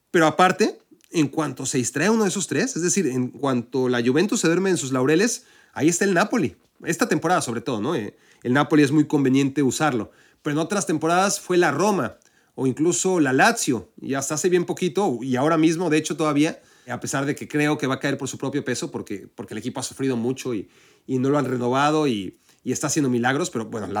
Pero aparte, en cuanto se distrae uno de esos tres, es decir, en cuanto la Juventus se duerme en sus laureles, ahí está el Napoli. Esta temporada sobre todo, ¿no? Eh, el Napoli es muy conveniente usarlo. Pero en otras temporadas fue la Roma o incluso la Lazio, y hasta hace bien poquito, y ahora mismo, de hecho, todavía, a pesar de que creo que va a caer por su propio peso, porque, porque el equipo ha sufrido mucho y, y no lo han renovado y, está haciendo milagros, pero bueno, la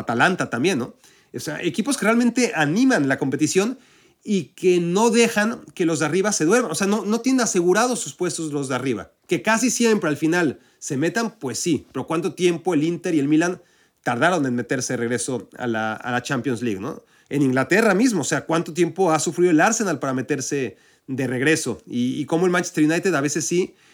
Atalanta también, ¿no? O sea, equipos que realmente animan la competición y que no dejan que los de arriba se duerman. O sea, no, no tienen asegurados sus puestos los de arriba. Que casi siempre al final se metan, pues sí. Pero ¿cuánto tiempo el Inter y el Milan tardaron en meterse de regreso a la, a la Champions League, ¿no? En Inglaterra mismo, o sea, ¿cuánto tiempo ha sufrido el Arsenal para meterse de regreso? Y, y cómo el Manchester United a veces sí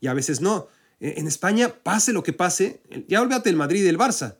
y a veces no. Eh, en España, pase lo que pase, ya olvídate del Madrid y del Barça.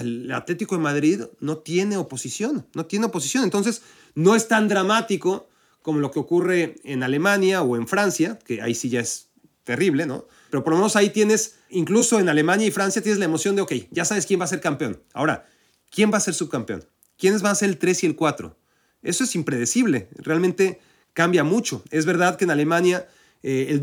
el Atlético de Madrid no tiene oposición, no tiene oposición. Entonces, no es tan dramático como lo que ocurre en Alemania o en Francia, que ahí sí ya es terrible, ¿no? Pero por lo menos ahí tienes, incluso en Alemania y Francia, tienes la emoción de, ok, ya sabes quién va a ser campeón. Ahora, ¿quién va a ser subcampeón? ¿Quiénes van a ser el 3 y el 4? Eso es impredecible, realmente cambia mucho. Es verdad que en Alemania eh, el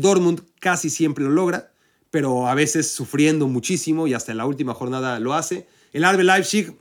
Dortmund casi siempre lo logra, pero a veces sufriendo muchísimo y hasta en la última jornada lo hace. El RB Leipzig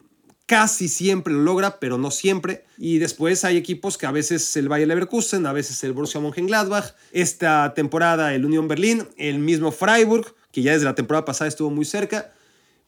casi siempre lo logra, pero no siempre. Y después hay equipos que a veces el Bayer Leverkusen, a veces el Borussia Mönchengladbach, esta temporada el Union Berlin, el mismo Freiburg, que ya desde la temporada pasada estuvo muy cerca.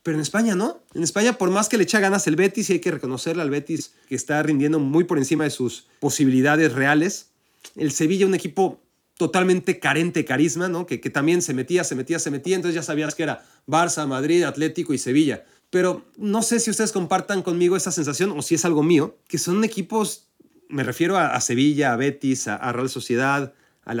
Pero en España no. En España, por más que le echa ganas el Betis, y hay que reconocerle al Betis que está rindiendo muy por encima de sus posibilidades reales. El Sevilla, un equipo totalmente carente de carisma, ¿no? Que, que también se metía, se metía, se metía. Entonces ya sabías que era Barça, Madrid, Atlético y Sevilla. Pero no sé si ustedes compartan conmigo esa sensación o si es algo mío, que son equipos, me refiero a, Sevilla, a Betis, a, Real Sociedad, al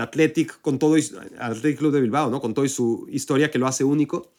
Athletic, con todo, al Athletic Club de Bilbao, ¿no? Con toda su historia que lo hace único,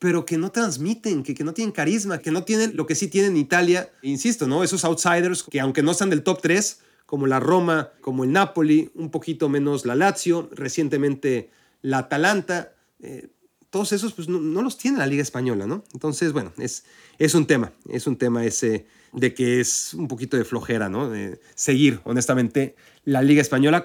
pero que no transmiten, que, que no tienen carisma, que no tienen lo que sí tienen en Italia. Insisto, ¿no? Esos outsiders que aunque no están del top 3, como la Roma, como el Napoli, un poquito menos la Lazio, recientemente la Atalanta, eh, todos esos pues no, los tiene la Liga Española, ¿no? Entonces, bueno, es, es un tema, es un tema ese de que es un poquito de flojera, ¿no? Seguir, honestamente, la Liga Española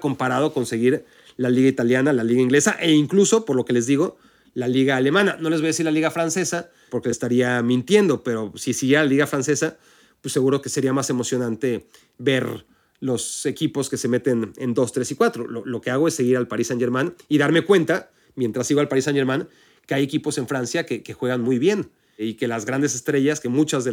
comparado con seguir la Liga Italiana, la Liga Inglesa e incluso, por lo que les digo, la Liga Alemana. No les voy a decir la Liga Francesa porque estaría mintiendo, pero si siguiera la Liga Francesa, pues seguro que sería más emocionante ver los equipos que se meten en 2, 3 y 4. Lo, lo que hago es seguir al Paris Saint-Germain y darme cuenta, mientras sigo al Paris Saint-Germain, que hay equipos en Francia que, juegan muy bien y que las grandes estrellas, que muchas de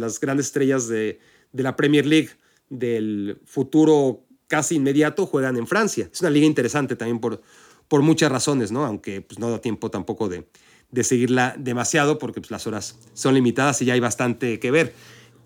las grandes estrellas de, la Premier League del futuro casi inmediato juegan en Francia. Es una liga interesante también por, por muchas razones, ¿no? Aunque pues, no da tiempo tampoco de, de seguirla demasiado porque pues, las horas son limitadas y ya hay bastante que ver.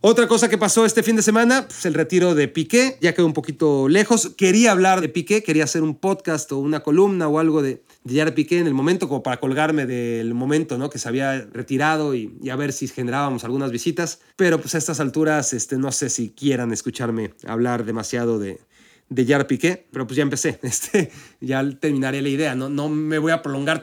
Otra cosa que pasó este fin de semana, pues el retiro de Piqué, ya quedó un poquito lejos. Quería hablar de Piqué, quería hacer un podcast o una columna o algo de, de Piqué en el momento, como para colgarme del momento, ¿no? Que se había retirado y, a ver si generábamos algunas visitas. Pero pues a estas alturas, este, no sé si quieran escucharme hablar demasiado de, de Piqué, pero pues ya empecé, este, ya terminaré la idea, ¿no? No me voy a prolongar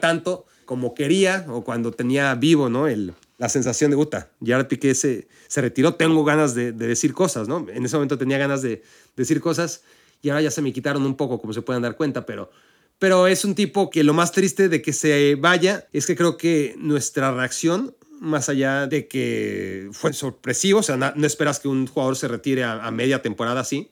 tanto como quería o cuando tenía vivo, ¿no? El, la sensación de, puta, Gerard Piqué se, se retiró, tengo ganas de, decir cosas, ¿no? En ese momento tenía ganas de, decir cosas y ahora ya se me quitaron un poco, como se pueden dar cuenta, pero, pero es un tipo que lo más triste de que se vaya es que creo que nuestra reacción, más allá de que fue sorpresivo, o sea, no, esperas que un jugador se retire a, media temporada así,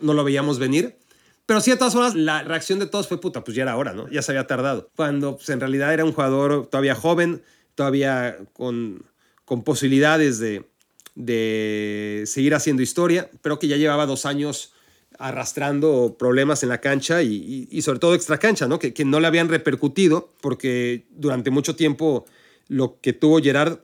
no lo veíamos venir. Pero sí, de todas formas, la reacción de todos fue puta, pues ya era hora, ¿no? Ya se había tardado. Cuando pues, en realidad era un jugador todavía joven, todavía con con posibilidades de, de seguir haciendo historia, pero que ya llevaba dos años arrastrando problemas en la cancha y, sobre todo extra cancha, ¿no? Que, que, no le habían repercutido porque durante mucho tiempo lo que tuvo Gerard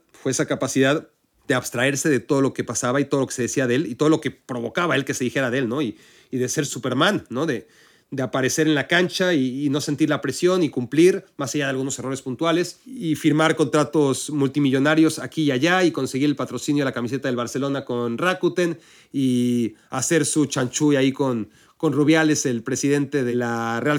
fue esa capacidad de abstraerse de todo lo que pasaba y todo lo que se decía de él y todo lo que provocaba él que se dijera de él, ¿no? Y, y de ser Superman, ¿no? De, de aparecer en la cancha y, no sentir la presión y cumplir, más allá de algunos errores puntuales, y firmar contratos multimillonarios aquí y allá y conseguir el patrocinio de la camiseta del Barcelona con Rakuten y hacer su chanchuy ahí con, con Rubiales, el presidente de la Real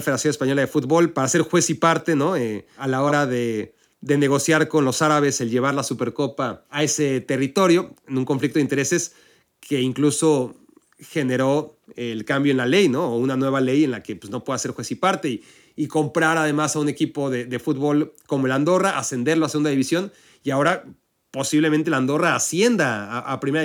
Federación Española de Fútbol, para ser juez y parte ¿no? Eh, a la hora de, de negociar con los árabes el llevar la Supercopa a ese territorio, en un conflicto de intereses que incluso generó el cambio en la ley, ¿no? O una nueva ley en la que pues, no pueda ser juez y parte y, comprar además a un equipo de, fútbol como el Andorra, ascenderlo a segunda división y ahora posiblemente el Andorra ascienda a, primera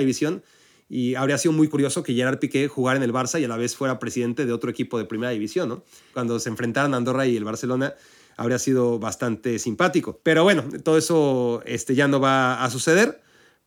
división y habría sido muy curioso que Gerard Piqué jugara en el Barça y a la vez fuera presidente de otro equipo de primera división, ¿no? Cuando se enfrentaran Andorra y el Barcelona habría sido bastante simpático. Pero bueno, todo eso este, ya no va a suceder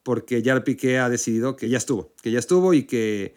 porque Gerard Piqué ha decidido que ya estuvo, que ya estuvo y que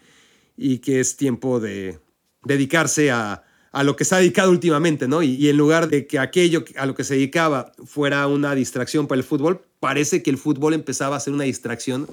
y que es tiempo de dedicarse a, lo que se ha dedicado últimamente, ¿no? Y, en lugar de que aquello a lo que se dedicaba fuera una distracción para el fútbol, parece que el fútbol empezaba a ser una distracción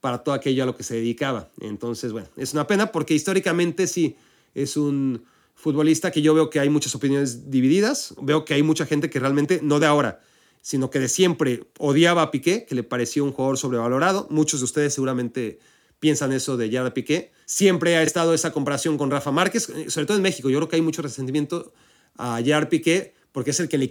para todo aquello a lo que se dedicaba. Entonces, bueno, es una pena porque históricamente sí es un futbolista que yo veo que hay muchas opiniones divididas, veo que hay mucha gente que realmente, no de ahora, sino que de siempre odiaba a Piqué, que le pareció un jugador sobrevalorado. Muchos de ustedes seguramente piensan eso de Gerard Piqué. Siempre ha estado esa comparación con Rafa Márquez, eh, sobre todo en México. Yo creo que hay mucho resentimiento a Gerard Piqué porque es el que le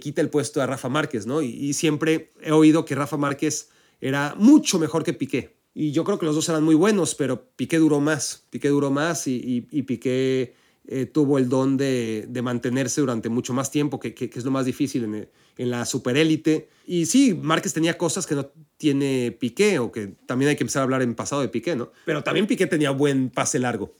quita el puesto a Rafa Márquez, ¿no? Y, siempre he oído que Rafa Márquez era mucho mejor que Piqué. Y yo creo que los dos eran muy buenos, pero Piqué duró más. Piqué duró más y, Piqué eh, tuvo el don de, mantenerse durante mucho más tiempo, que, que, es lo más difícil en, en la superélite. Y sí, Márquez tenía cosas que no tiene Piqué, o que también hay que empezar a hablar en pasado de Piqué, ¿no? Pero también Piqué tenía buen pase largo,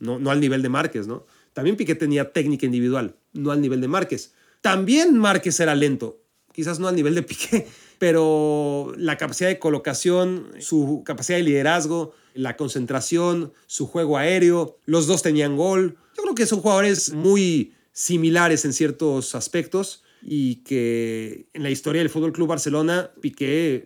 no, no al nivel de Márquez, ¿no? También Piqué tenía técnica individual, no al nivel de Márquez. También Márquez era lento, quizás no al nivel de Piqué, pero la capacidad de colocación, su capacidad de liderazgo, la concentración, su juego aéreo, los dos tenían gol. Yo creo que son jugadores muy similares en ciertos aspectos y que en la historia del Fútbol Club Barcelona, Piqué,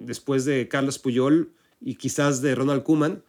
después de Carlos Puyol y quizás de Ronald Koeman,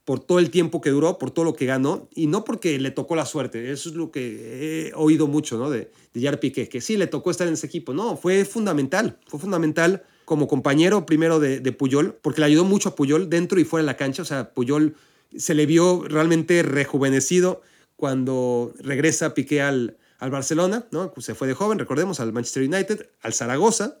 por todo el tiempo que duró, por todo lo que ganó, y no porque le tocó la suerte, eso es lo que he oído mucho ¿no? de, de Jar Piqué, que sí le tocó estar en ese equipo, no, fue fundamental, fue fundamental como compañero primero de, de Puyol, porque le ayudó mucho a Puyol dentro y fuera de la cancha, o sea, Puyol se le vio realmente rejuvenecido cuando regresa Piqué al, al Barcelona, ¿no? se fue de joven, recordemos, al Manchester United, al Zaragoza,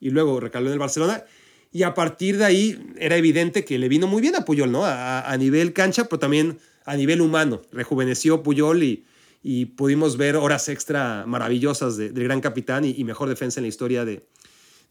y luego recaló en el Barcelona, y a partir de ahí era evidente que le vino muy bien a Puyol, ¿no? A, nivel cancha, pero también a nivel humano. Rejuveneció Puyol y, y pudimos ver horas extra maravillosas del gran capitán y, mejor defensa en la historia del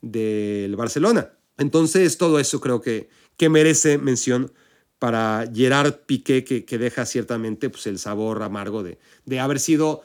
de, Barcelona. Entonces, todo eso creo que, que merece mención para Gerard Piqué, que, que deja ciertamente pues, el sabor amargo de, de haber sido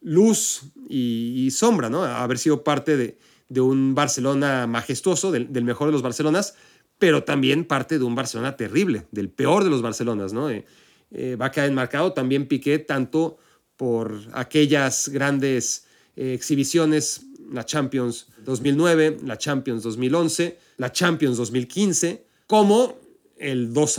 luz y, sombra, ¿no? Haber sido parte de, de un Barcelona majestuoso, del, mejor de los Barcelonas, pero también parte de un Barcelona terrible, del peor de los Barcelonas, ¿no? Eh, eh, va a quedar enmarcado también Piqué tanto por aquellas grandes eh, exhibiciones, la Champions 2009, la Champions 2011, la Champions 2015, como el 2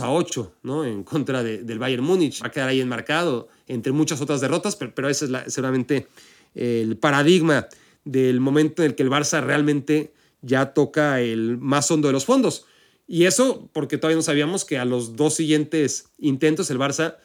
a 8, ¿no? En contra del Bayern Múnich. Va a quedar ahí enmarcado entre muchas otras derrotas, pero, pero ese es seguramente el paradigma del momento en el que el Barça realmente ya toca el más hondo de los fondos. Y eso porque todavía no sabíamos que a los dos siguientes intentos el Barça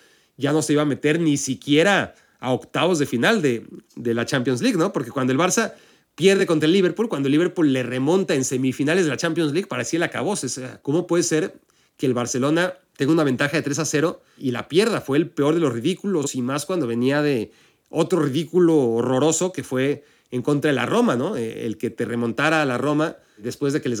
ya no se iba a meter ni siquiera a octavos de final de, de la Champions League, ¿no? Porque cuando el Barça pierde contra el Liverpool, cuando el Liverpool le remonta en semifinales de la Champions League, parecía el sea, ¿cómo puede ser que el Barcelona tenga una ventaja de 3 a 0 y la pierda? Fue el peor de los ridículos y más cuando venía de otro ridículo horroroso que fue en contra de la Roma, ¿no? Eh, el que te remontara a la Roma después de que les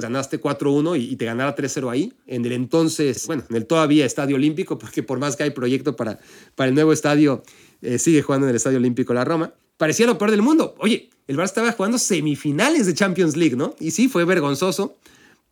ganaste 4-1 y, te ganara 3-0 ahí, en el entonces, bueno, en el todavía Estadio Olímpico, porque por más que hay proyecto para, para el nuevo estadio, eh, sigue jugando en el Estadio Olímpico la Roma. Parecía lo peor del mundo. Oye, el Barça estaba jugando semifinales de Champions League, ¿no? Y sí, fue vergonzoso,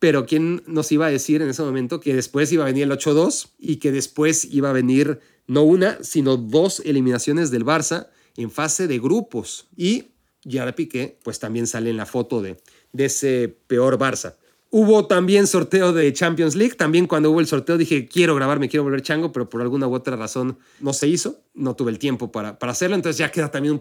pero ¿quién nos iba a decir en ese momento que después iba a venir el 8-2 y que después iba a venir no una, sino dos eliminaciones del Barça en fase de grupos? Y Gerard Piqué, pues también sale en la foto de, de ese peor Barça. Hubo también sorteo de Champions League. También cuando hubo el sorteo dije, quiero grabarme, quiero volver chango, pero por alguna u otra razón no se hizo. No tuve el tiempo para, para hacerlo, entonces ya queda también un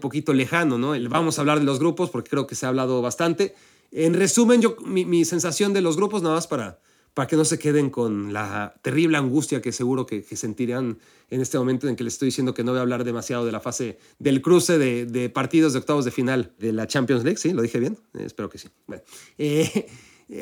poquito lejano, ¿no? Vamos a hablar de los grupos porque creo que se ha hablado bastante. En resumen, yo, mi, mi sensación de los grupos, nada más para, para que no se queden con la terrible angustia que seguro que, que, sentirán en este momento en que les estoy diciendo que no voy a hablar demasiado de la fase del cruce de, de partidos de octavos de final de la Champions League. ¿Sí? ¿Lo dije bien? Eh, espero que sí. Bueno, eh,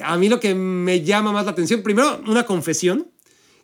a mí lo que me llama más la atención, primero, una confesión,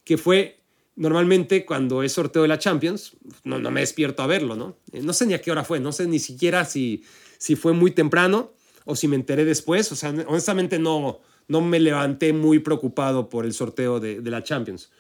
que fue normalmente cuando es sorteo de la Champions, no, no me despierto a verlo, ¿no? Eh, no sé ni a qué hora fue, no sé ni siquiera si, si fue muy temprano o si me enteré después. O sea, honestamente no no me levanté muy preocupado por el sorteo de, la Champions.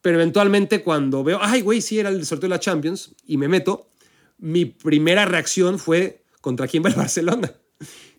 Pero eventualmente cuando veo, ay, güey, sí era el sorteo de la Champions y me meto, mi primera reacción fue contra quién va el Barcelona.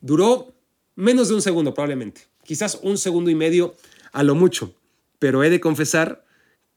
Duró menos de un segundo probablemente, quizás un segundo y medio a lo mucho, pero he de confesar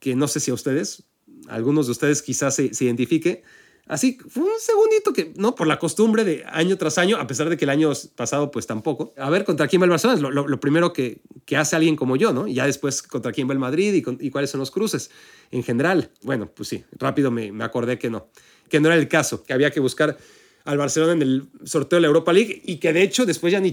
que no sé si a ustedes, algunos de ustedes quizás se, se identifique, Así, fue un segundito que, ¿no? Por la costumbre de año tras año, a pesar de que el año pasado, pues tampoco. A ver, ¿contra quién va el Barcelona? Es lo, primero que, que, hace alguien como yo, ¿no? Y ya después, ¿contra quién va el Madrid y, y cuáles son los cruces en general? Bueno, pues sí, rápido me, me acordé que no, que no era el caso, que había que buscar al Barcelona en el sorteo de la Europa League y que de hecho después ya ni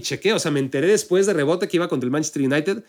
chequé, o sea, me enteré después de rebote que iba contra el Manchester United,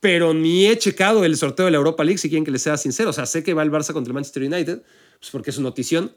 pero ni he checado el sorteo de la Europa League, si quieren que les sea sincero, o sea, sé que va el Barça contra el Manchester United, pues porque es una notición,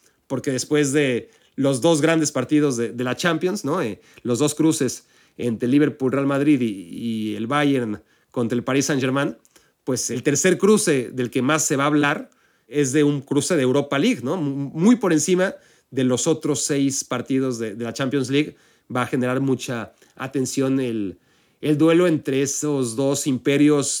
porque después de los dos grandes partidos de, la Champions, ¿no? Eh, los dos cruces entre Liverpool, Real Madrid y, el Bayern contra el Paris Saint-Germain, pues el tercer cruce del que más se va a hablar es de un cruce de Europa League, ¿no? Muy por encima de los otros seis partidos de, la Champions League. Va a generar mucha atención el, el duelo entre esos dos imperios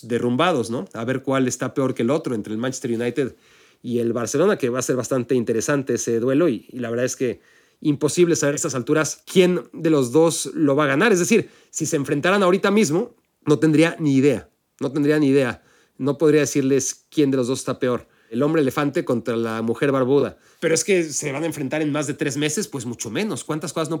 derrumbados, ¿no? A ver cuál está peor que el otro, entre el Manchester United y el Barcelona, que va a ser bastante interesante ese duelo y, y la verdad es que imposible saber a estas alturas quién de los dos lo va a ganar. Es decir, si se enfrentaran ahorita mismo, no tendría ni idea, no tendría ni idea. No podría decirles quién de los dos está peor el hombre elefante contra la mujer barbuda. Pero es que se van a enfrentar en más de tres meses, pues mucho menos. ¿Cuántas cosas no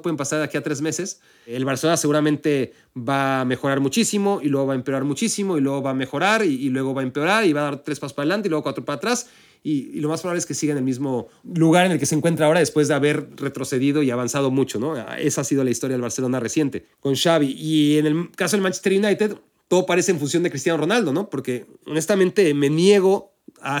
pueden pasar de aquí a tres meses? El Barcelona seguramente va a mejorar muchísimo y luego va a empeorar muchísimo y luego va a mejorar y, luego va a empeorar y va a dar tres pasos para adelante y luego cuatro para atrás. Y, lo más probable es que siga en el mismo lugar en el que se encuentra ahora después de haber retrocedido y avanzado mucho, ¿no? Esa ha sido la historia del Barcelona reciente con Xavi. Y en el caso del Manchester United, todo parece en función de Cristiano Ronaldo, ¿no? Porque honestamente me niego a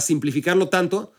simplificarlo tanto,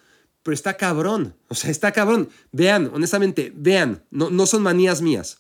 pero está cabrón. O sea, está cabrón. Vean, honestamente, vean, no, no son manías mías,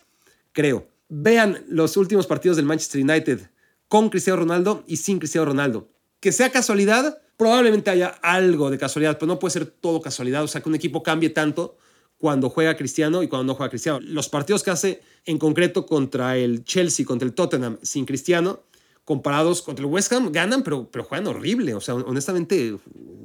creo. Vean los últimos partidos del Manchester United con Cristiano Ronaldo y sin Cristiano Ronaldo. Que sea casualidad, probablemente haya algo de casualidad, pero no puede ser todo casualidad. O sea, que un equipo cambie tanto cuando juega Cristiano y cuando no juega Cristiano. Los partidos que hace en concreto contra el Chelsea, contra el Tottenham sin Cristiano, comparados contra el West Ham, ganan, pero, pero juegan horrible. O sea, honestamente,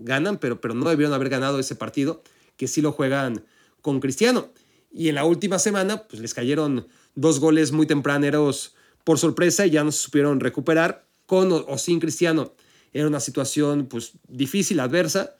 ganan, pero, pero no debieron haber ganado ese partido, que sí lo juegan con Cristiano. Y en la última semana, pues les cayeron dos goles muy tempraneros por sorpresa y ya no se supieron recuperar. Con o, sin Cristiano era una situación pues difícil, adversa,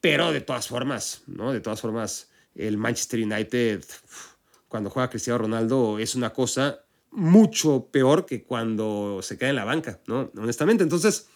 pero de todas formas, ¿no? De todas formas, el Manchester United, cuando juega Cristiano Ronaldo, es una cosa mucho peor que cuando se queda en la banca, ¿no? Honestamente, entonces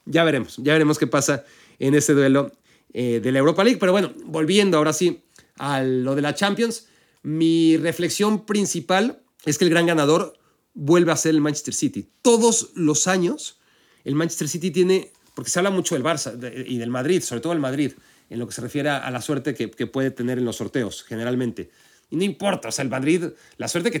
ya veremos, ya veremos qué pasa en ese duelo eh, de la Europa League. Pero bueno, volviendo ahora sí a lo de la Champions, mi reflexión principal es que el gran ganador vuelve a ser el Manchester City. Todos los años el Manchester City tiene, porque se habla mucho del Barça y del Madrid, sobre todo el Madrid, en lo que se refiere a la suerte que puede tener en los sorteos, generalmente. Y no importa, o sea, el Madrid, la suerte que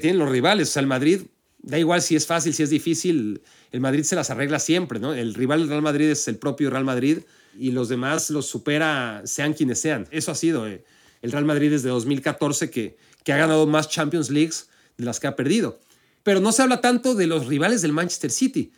tienen los rivales, o sea, el Madrid, da igual si es fácil, si es difícil, el Madrid se las arregla siempre, ¿no? El rival del Real Madrid es el propio Real Madrid y los demás los supera, sean quienes sean. Eso ha sido eh, el Real Madrid desde 2014 que, que ha ganado más Champions Leagues de las que ha perdido. Pero no se habla tanto de los rivales del Manchester City.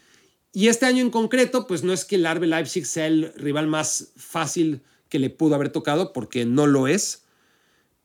Y este año en concreto, pues no es que el RB Leipzig sea el rival más fácil que le pudo haber tocado, porque no lo es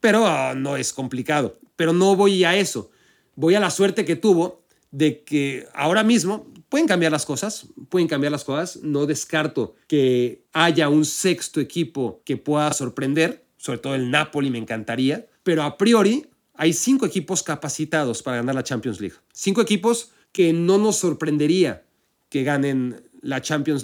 pero ah, no es complicado. Pero no voy a eso. Voy a la suerte que tuvo de que ahora mismo pueden cambiar las cosas, pueden cambiar las cosas. No descarto que haya un sexto equipo que pueda sorprender, sobre todo el Napoli me encantaría, pero a priori hay cinco equipos capacitados para ganar la Champions League. Cinco equipos que no nos sorprendería que ganen la Champions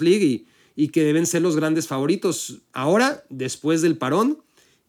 League y, y que deben ser los grandes favoritos ahora, después del parón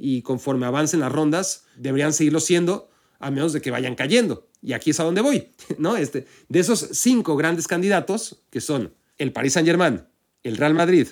y conforme avancen las rondas deberían seguirlo siendo a menos de que vayan cayendo. Y aquí es a donde voy, ¿no? Este, de esos cinco grandes candidatos, que son el Paris Saint-Germain, el Real Madrid,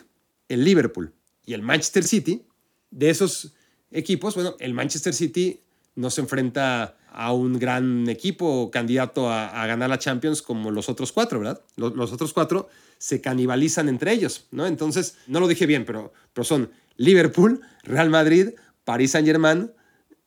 el Liverpool y el Manchester City, de esos equipos, bueno, el Manchester City no se enfrenta a un gran equipo candidato a, ganar la Champions como los otros cuatro, ¿verdad? Los, los, otros cuatro se canibalizan entre ellos, ¿no? Entonces, no lo dije bien, pero, pero son Liverpool, Real Madrid, Paris Saint-Germain,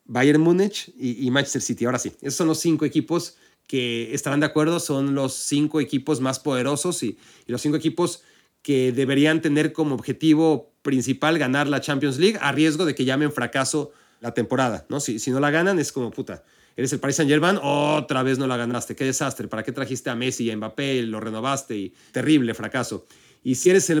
Bayern Múnich y, Manchester City. Ahora sí, esos son los cinco equipos que estarán de acuerdo, son los cinco equipos más poderosos y, los cinco equipos que deberían tener como objetivo principal ganar la Champions League a riesgo de que llamen fracaso la temporada, ¿no? Si, si no la ganan es como puta, eres el Paris Saint Germain, otra vez no la ganaste, qué desastre, ¿para qué trajiste a Messi y a Mbappé, lo renovaste y terrible fracaso? Y si eres el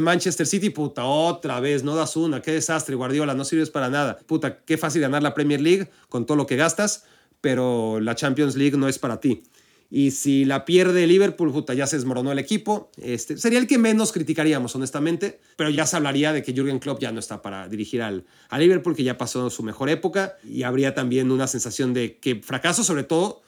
Manchester City, puta, otra vez, no das una, qué desastre, Guardiola, no sirves para nada. Puta, qué fácil ganar la Premier League con todo lo que gastas, pero la Champions League no es para ti. Y si la pierde Liverpool, puta, ya se desmoronó el equipo. Este, sería el que menos criticaríamos, honestamente, pero ya se hablaría de que Jürgen Klopp ya no está para dirigir al, a Liverpool, que ya pasó su mejor época, y habría también una sensación de que fracaso, sobre todo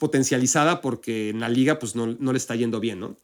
potencializada porque en la liga pues no, no le está yendo bien, ¿no?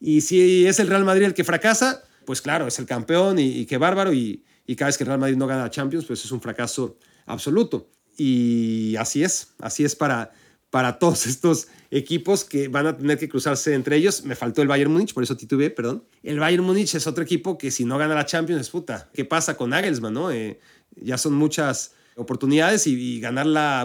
Y si es el Real Madrid el que fracasa, pues claro, es el campeón y, qué bárbaro. Y, cada vez que el Real Madrid no gana Champions, pues es un fracaso absoluto. Y así es, así es para, para todos estos equipos que van a tener que cruzarse entre ellos. Me faltó el Bayern Múnich, por eso titubeé, perdón. El Bayern Múnich es otro equipo que si no gana la Champions es puta. ¿Qué pasa con Nagelsmann, no? Eh, ya son muchas oportunidades y, ganar la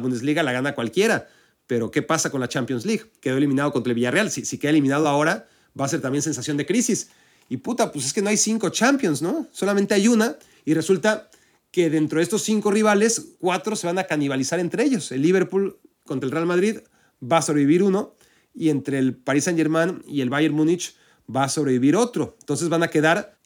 Bundesliga la gana cualquiera. Pero ¿qué pasa con la Champions League? Quedó eliminado contra el Villarreal. Si, si queda eliminado ahora, va a ser también sensación de crisis. Y puta, pues es que no hay cinco Champions, ¿no? Solamente hay una y resulta que dentro de estos cinco rivales, cuatro se van a canibalizar entre ellos. El Liverpool contra el Real Madrid va a sobrevivir uno y entre el Paris Saint-Germain y el Bayern Múnich va a sobrevivir otro. Entonces van a quedar,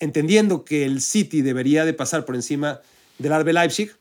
entendiendo que el City debería de pasar por encima del RB Leipzig,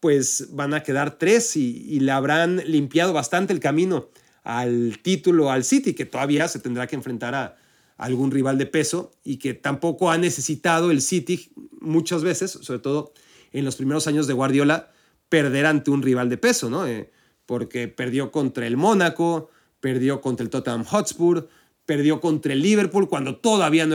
pues van a quedar tres y, le habrán limpiado bastante el camino al título al City, que todavía se tendrá que enfrentar a, algún rival de peso y que tampoco ha necesitado el City muchas veces, sobre todo en los primeros años de Guardiola, perder ante un rival de peso, ¿no? Eh, porque perdió contra el Mónaco, perdió contra el Tottenham Hotspur, perdió contra el Liverpool cuando todavía no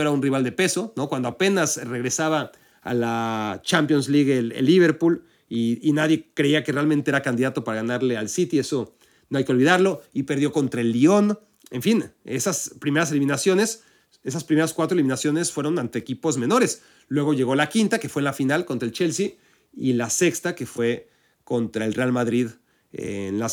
era un rival de peso, ¿no? Cuando apenas regresaba a la Champions League el, Liverpool y, y, nadie creía que realmente era candidato para ganarle al City, eso no hay que olvidarlo, y perdió contra el Lyon, en fin, esas primeras eliminaciones, esas primeras cuatro eliminaciones fueron ante equipos menores. Luego llegó la quinta, que fue la final contra el Chelsea, y la sexta, que fue contra el Real Madrid en las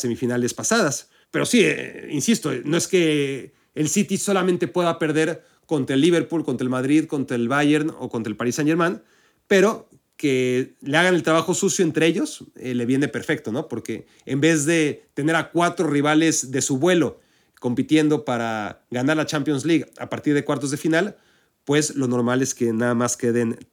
semifinales pasadas. Pero sí, eh, insisto, no es que el City solamente pueda perder contra el Liverpool, contra el Madrid, contra el Bayern o contra el Paris Saint-Germain, pero que le hagan el trabajo sucio entre ellos eh, le viene perfecto, ¿no? Porque en vez de tener a cuatro rivales de su vuelo compitiendo para ganar la Champions League a partir de cuartos de final, pues lo normal es que nada más queden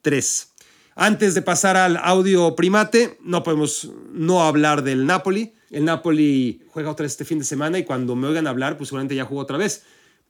tres. Antes de pasar al audio primate, no podemos no hablar del Napoli. El Napoli juega otra vez este fin de semana y cuando me oigan hablar, pues seguramente ya jugó otra vez.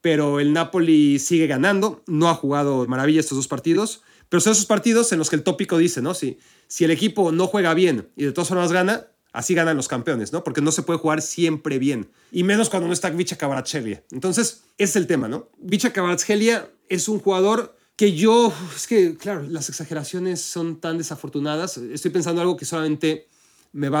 Pero el Napoli sigue ganando, no ha jugado maravilla estos dos partidos, pero son esos partidos en los que el tópico dice, ¿no? Si, si el equipo no juega bien y de todas formas gana, así ganan los campeones, ¿no? Porque no se puede jugar siempre bien. Y menos cuando no está Vicha Kvaratskhelia. Entonces, es el tema, ¿no? Vicha Kvaratskhelia es un jugador que yo, es que, claro, las exageraciones son tan desafortunadas. Estoy pensando algo que solamente me va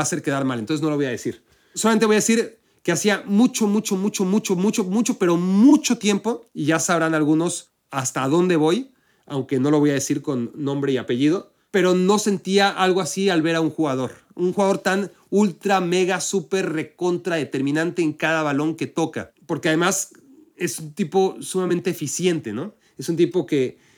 a hacer quedar mal, entonces no lo voy a decir. Solamente voy a decir que hacía mucho, mucho, mucho, mucho, mucho, mucho, pero mucho tiempo, y ya sabrán algunos hasta dónde voy, aunque no lo voy a decir con nombre y apellido, pero no sentía algo así al ver a un jugador. Un jugador tan ultra, mega, súper, recontra, determinante en cada balón que toca. Porque además es un tipo sumamente eficiente, ¿no? Es un tipo que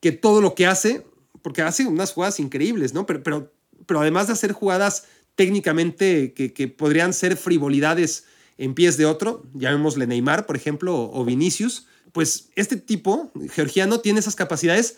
que todo lo que hace, porque hace unas jugadas increíbles, ¿no? Pero, pero, pero además de hacer jugadas técnicamente que, podrían ser frivolidades en pies de otro, llamémosle Neymar, por ejemplo, o, Vinicius, pues este tipo, georgiano, tiene esas capacidades,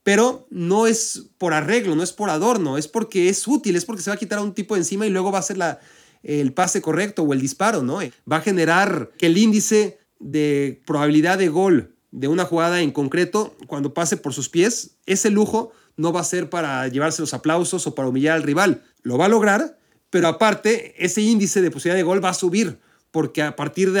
pero no es por arreglo, no es por adorno, es porque es útil, es porque se va a quitar a un tipo encima y luego va a hacer la, el pase correcto o el disparo, ¿no? Va a generar que el índice de probabilidad de gol de una jugada en concreto, cuando pase por sus pies, ese lujo no va a ser para llevarse los aplausos o para humillar al rival. Lo va a lograr, pero aparte, ese índice de posibilidad de gol va a subir, porque a partir de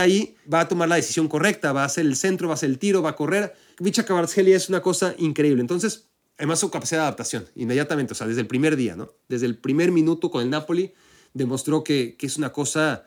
ahí va a tomar la decisión correcta, va a ser el centro, va a ser el tiro, va a correr. Vicha Kvaratskhelia es una cosa increíble. Entonces, además su capacidad de adaptación, inmediatamente, o sea, desde el primer día, ¿no? Desde el primer minuto con el Napoli, demostró que, que es una cosa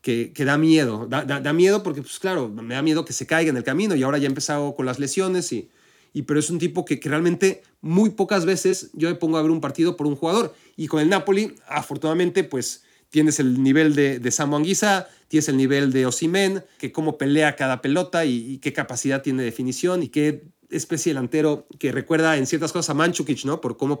que, da miedo. Da, miedo porque, pues claro, me da miedo que se caiga en el camino y ahora ya he empezado con las lesiones y, y pero es un tipo que, realmente muy pocas veces yo me pongo a ver un partido por un jugador. Y con el Napoli, afortunadamente, pues tienes el nivel de, de Samu Anguissa, tienes el nivel de Osimen, que cómo pelea cada pelota y, qué capacidad tiene de definición y qué especie de delantero que recuerda en ciertas cosas a Manchukic, ¿no? Por cómo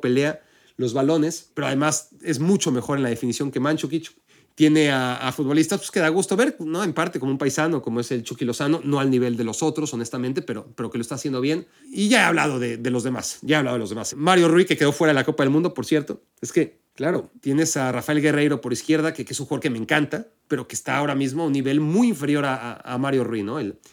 pelea los balones, pero además es mucho mejor en la definición que Manchukic tiene a, futbolistas pues, que da gusto ver, ¿no? En parte como un paisano, como es el Chucky Lozano, no al nivel de los otros, honestamente, pero, pero que lo está haciendo bien. Y ya he hablado de, los demás, ya he hablado de los demás. Mario Rui, que quedó fuera de la Copa del Mundo, por cierto. Es que, claro, tienes a Rafael Guerreiro por izquierda, que, es un jugador que me encanta, pero que está ahora mismo a un nivel muy inferior a, Mario Rui, ¿no? El,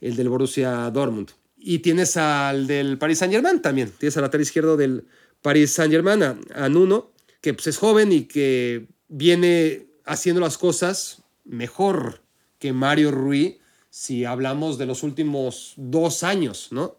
el del Borussia Dortmund. Y tienes al del Paris Saint-Germain también. Tienes al lateral izquierdo del Paris Saint-Germain, a, a Nuno, que pues, es joven y que viene haciendo las cosas mejor que Mario Rui si hablamos de los últimos dos años, ¿no?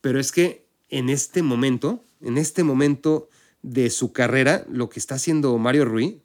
Pero es que en este momento, en este momento de su carrera, lo que está haciendo Mario Rui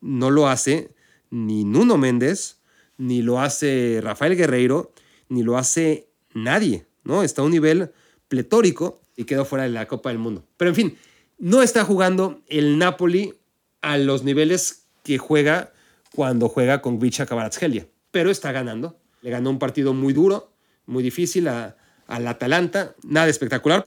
no lo hace ni Nuno Méndez, ni lo hace Rafael Guerreiro, ni lo hace nadie, ¿no? Está a un nivel pletórico y quedó fuera de la Copa del Mundo. Pero en fin, no está jugando el Napoli a los niveles que juega cuando juega con Vicha Kvaratskhelia, pero está ganando. Le ganó un partido muy duro, muy difícil a, al Atalanta, nada espectacular,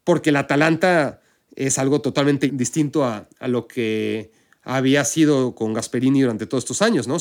porque el Atalanta es algo totalmente distinto a, a lo que había sido con Gasperini durante todos estos años, ¿no?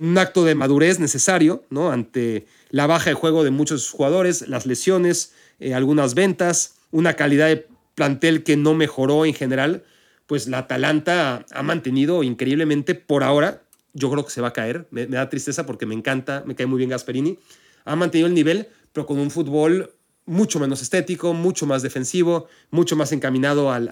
un acto de madurez necesario, ¿no? Ante la baja de juego de muchos jugadores, las lesiones, eh, algunas ventas, una calidad de plantel que no mejoró en general, pues la Atalanta ha mantenido increíblemente por ahora, yo creo que se va a caer, me, da tristeza porque me encanta, me cae muy bien Gasperini, ha mantenido el nivel, pero con un fútbol mucho menos estético, mucho más defensivo, mucho más encaminado al,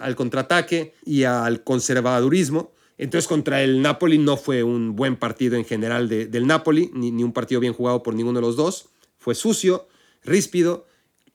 al contraataque y al conservadurismo. Entonces contra el Napoli no fue un buen partido en general del Napoli, ni, ni, un partido bien jugado por ninguno de los dos. Fue sucio, ríspido,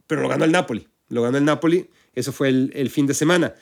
pero lo ganó el Napoli. Lo ganó el Napoli, eso fue el, fin de semana.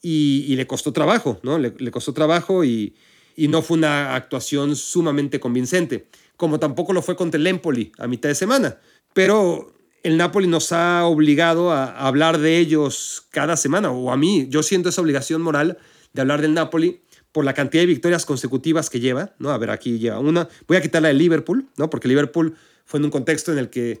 Y, le costó trabajo, ¿no? Le, costó trabajo y, y, no fue una actuación sumamente convincente, como tampoco lo fue contra el Empoli a mitad de semana. Pero el Napoli nos ha obligado a, hablar de ellos cada semana, o a mí, yo siento esa obligación moral de hablar del Napoli por la cantidad de victorias consecutivas que lleva, ¿no? A ver, aquí lleva una. Voy a quitarla de Liverpool, ¿no? Porque Liverpool fue en un contexto en el que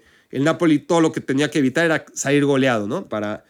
el Napoli todo lo que tenía que evitar era salir goleado, ¿no? Para,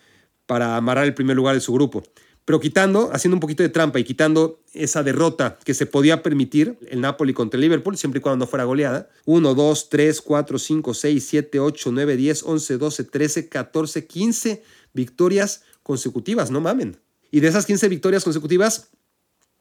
para amarrar el primer lugar de su grupo. Pero quitando, haciendo un poquito de trampa y quitando esa derrota que se podía permitir el Napoli contra el Liverpool, siempre y cuando no fuera goleada. 1, 2, 3, 4, 5, 6, 7, 8, 9, 10, 11, 12, 13, 14, 15 victorias consecutivas, no mamen. Y de esas 15 victorias consecutivas,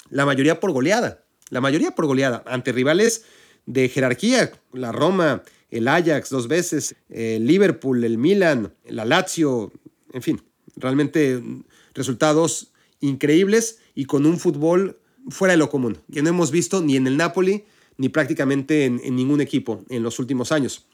la mayoría por goleada, la mayoría por goleada, ante rivales de jerarquía, la Roma, el Ajax dos veces, el Liverpool, el Milan, la Lazio, en fin, realmente resultados increíbles y con un fútbol fuera de lo común, que no hemos visto ni en el Napoli ni prácticamente en, ningún equipo en los últimos años.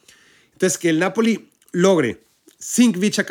Entonces, que el Napoli logre, sin Vicha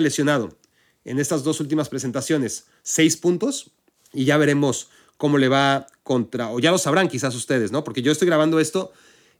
lesionado, en estas dos últimas presentaciones, seis puntos, y ya veremos cómo le va contra, o ya lo sabrán quizás ustedes, ¿no? Porque yo estoy grabando esto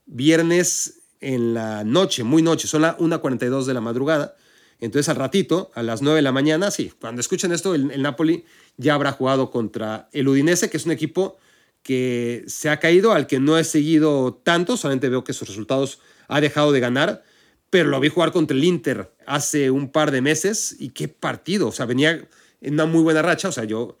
viernes en la noche, muy noche, son las 1.42 de la madrugada. Entonces al ratito, a las 9 de la mañana, sí, cuando escuchen esto, el, Napoli ya habrá jugado contra el Udinese, que es un equipo que se ha caído, al que no he seguido tanto, solamente veo que sus resultados ha dejado de ganar, pero lo vi jugar contra el Inter hace un par de meses y qué partido, o sea, venía en una muy buena racha, o sea, yo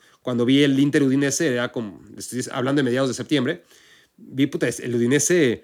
cuando vi el Inter Udinese, era como, estoy hablando de mediados de septiembre, vi, puta, el Udinese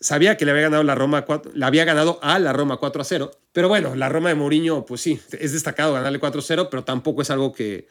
sabía que le había ganado la Roma, le había ganado a la Roma 4 a 0, pero bueno, la Roma de Mourinho, pues sí, es destacado ganarle 4 a 0, pero tampoco es algo que,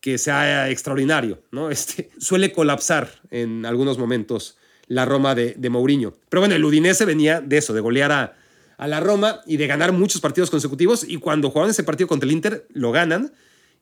que sea extraordinario, ¿no? Este, suele colapsar en algunos momentos la Roma de, de Mourinho. Pero bueno, el Udinese venía de eso, de golear a, a la Roma y de ganar muchos partidos consecutivos, y cuando jugaron ese partido contra el Inter, lo ganan,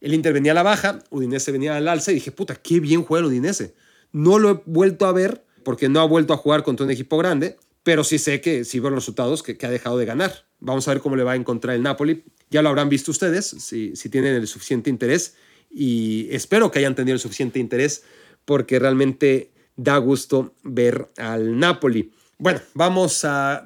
el Inter venía a la baja, Udinese venía al alza y dije, puta, qué bien juega el Udinese. No lo he vuelto a ver porque no ha vuelto a jugar contra un equipo grande, pero sí sé que, sí veo los resultados, que, ha dejado de ganar. Vamos a ver cómo le va a encontrar el Napoli. Ya lo habrán visto ustedes, si, si tienen el suficiente interés, y espero que hayan tenido el suficiente interés porque realmente da gusto ver al Napoli. Bueno, vamos a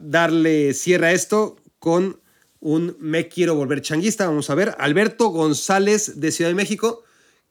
darle cierre a esto con un me quiero volver changuista. Vamos a ver, Alberto González de Ciudad de México,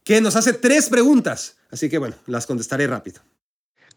que nos hace tres preguntas. Así que bueno, las contestaré rápido.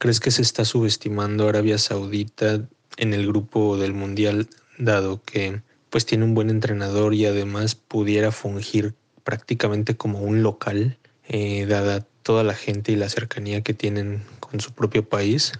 ¿Crees que se está subestimando Arabia Saudita en el grupo del Mundial, dado que pues tiene un buen entrenador y además pudiera fungir prácticamente como un local, eh, dada toda la gente y la cercanía que tienen con su propio país?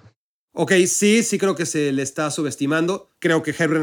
Ok, sí, sí creo que se le está subestimando. Creo que Herb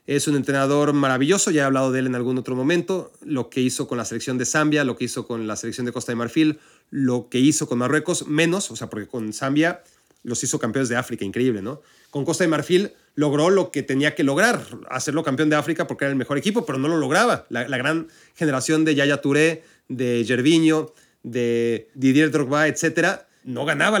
es un entrenador maravilloso, ya he hablado de él en algún otro momento, lo que hizo con la selección de Zambia, lo que hizo con la selección de Costa de Marfil, lo que hizo con Marruecos, menos, o sea, porque con Zambia los hizo campeones de África, increíble, ¿no? Con Costa de Marfil logró lo que tenía que lograr, hacerlo campeón de África porque era el mejor equipo, pero no lo lograba. La, gran generación de Yaya Touré, de Gervinho, de Didier Drogba, etcétera, no ganaba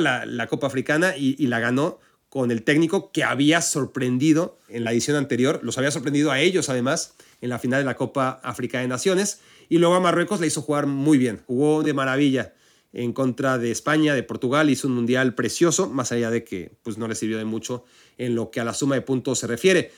la, Copa Africana y la ganó con el técnico que había sorprendido en la edición anterior, los había sorprendido a ellos además en la final de la Copa África de Naciones, y luego a Marruecos le hizo jugar muy bien, jugó de maravilla en contra de España, de Portugal, hizo un mundial precioso, más allá de que pues, no le sirvió de mucho en lo que a la suma de puntos se refiere.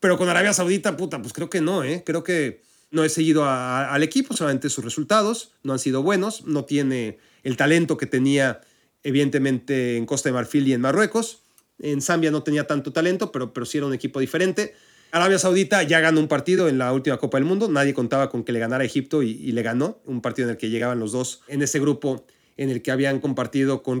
Pero con Arabia Saudita, puta, pues creo que no, ¿eh? Creo que no he seguido al equipo, solamente sus resultados no han sido buenos, no tiene el talento que tenía evidentemente en Costa de Marfil y en Marruecos. En Zambia no tenía tanto talento, pero, pero sí era un equipo diferente. Arabia Saudita ya ganó un partido en la última Copa del Mundo. Nadie contaba con que le ganara Egipto y, y, le ganó. Un partido en el que llegaban los dos en ese grupo en el que habían compartido con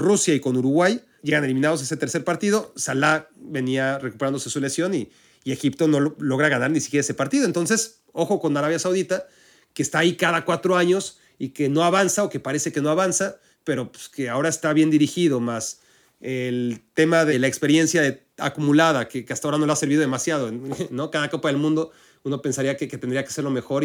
Rusia y con Uruguay. Llegan eliminados ese tercer partido. Salah venía recuperándose su lesión y, y Egipto no logra ganar ni siquiera ese partido. Entonces, ojo con Arabia Saudita, que está ahí cada cuatro años y que no avanza o que parece que no avanza, pero pues, que ahora está bien dirigido, más el tema de la experiencia acumulada, que, hasta ahora no le ha servido demasiado. ¿no? Cada Copa del Mundo uno pensaría que, tendría que ser lo mejor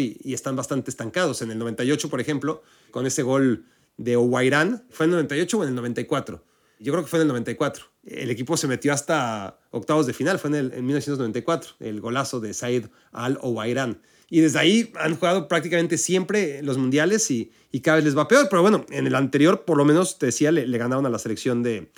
y, y, están bastante estancados. En el 98, por ejemplo, con ese gol de Owairán, ¿fue en el 98 o en el 94? Yo creo que fue en el 94. El equipo se metió hasta octavos de final, fue en, el, en 1994, el golazo de Said Al-Owairán. Y desde ahí han jugado prácticamente siempre los mundiales y, y, cada vez les va peor. Pero bueno, en el anterior, por lo menos, te decía, le, le ganaron a la selección de,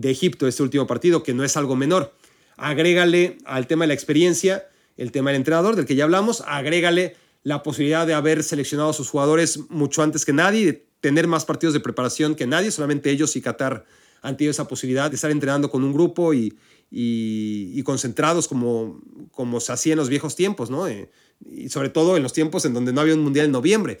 de Egipto este último partido, que no es algo menor. Agrégale al tema de la experiencia, el tema del entrenador, del que ya hablamos, agrégale la posibilidad de haber seleccionado a sus jugadores mucho antes que nadie, de tener más partidos de preparación que nadie, solamente ellos y Qatar han tenido esa posibilidad de estar entrenando con un grupo y, y, concentrados como, como se hacía en los viejos tiempos, ¿no? Eh, y sobre todo en los tiempos en donde no había un mundial en noviembre,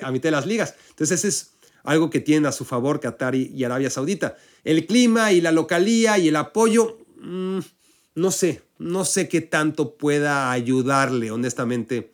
a mitad de las ligas. Entonces, ese es algo que tienen a su favor Qatar y, Arabia Saudita. El clima y la localía y el apoyo, mm, no sé, no sé qué tanto pueda ayudarle, honestamente,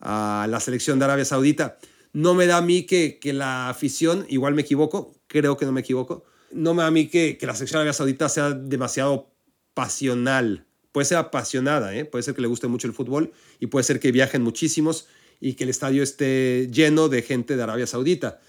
a la selección de Arabia Saudita. No me da a mí que, que la afición, igual me equivoco, creo que no me equivoco, no me da a mí que, que la selección de Arabia Saudita sea demasiado pasional. Puede ser apasionada, ¿eh? puede ser que le guste mucho el fútbol y puede ser que viajen muchísimos y que el estadio esté lleno de gente de Arabia Saudita.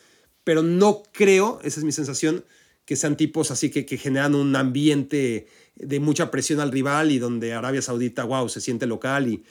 Pero no creo, esa es mi sensación, que sean tipos así que, que generan un ambiente de mucha presión al rival y donde Arabia Saudita, wow, se siente local y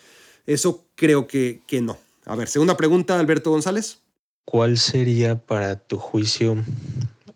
eso creo que, que no. A ver, segunda pregunta, Alberto González. ¿Cuál sería para tu juicio,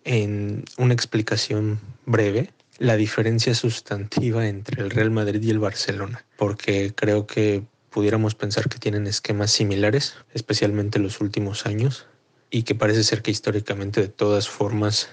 en una explicación breve, la diferencia sustantiva entre el Real Madrid y el Barcelona? Porque creo que pudiéramos pensar que tienen esquemas similares, especialmente en los últimos años, y que parece ser que históricamente de todas formas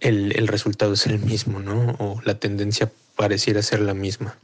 el, el resultado es el mismo, ¿no? O la tendencia pareciera ser la misma.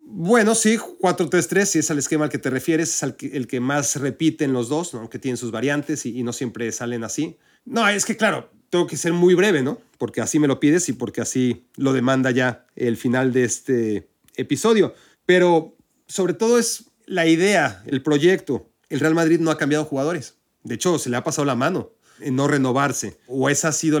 Bueno, sí, 4-3-3, si es el esquema al que te refieres, es el que, más repiten los dos, aunque tienen sus variantes y, no siempre salen así. No, es que claro, tengo que ser muy breve, ¿no? Porque así me lo pides y porque así lo demanda ya el final de este episodio. Pero sobre todo es la idea, el proyecto. El Real Madrid no ha cambiado jugadores. De hecho, se le ha pasado la mano en no renovarse. O esa ha sido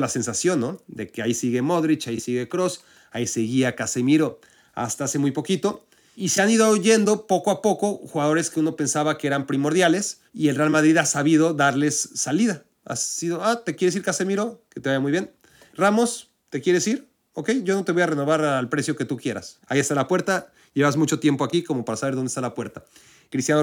la sensación, ¿no? De que ahí sigue Modric, ahí sigue Cross, ahí seguía Casemiro hasta hace muy poquito y se han ido oyendo poco a poco jugadores que uno pensaba que eran primordiales y el Real Madrid ha sabido darles salida. Ha sido, ah, ¿te quieres ir Casemiro? Que te vaya muy bien. Ramos, ¿te quieres ir? Ok, yo no te voy a renovar al precio que tú quieras. Ahí está la puerta. Llevas mucho tiempo aquí como para saber dónde está la puerta. Cristiano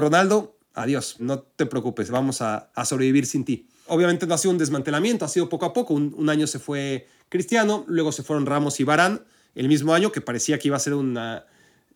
Ronaldo, adiós, no te preocupes, vamos a, sobrevivir sin ti. Obviamente no ha sido un desmantelamiento, ha sido poco a poco. Un, año se fue Cristiano, luego se fueron Ramos y Barán. El mismo año que parecía que iba a ser una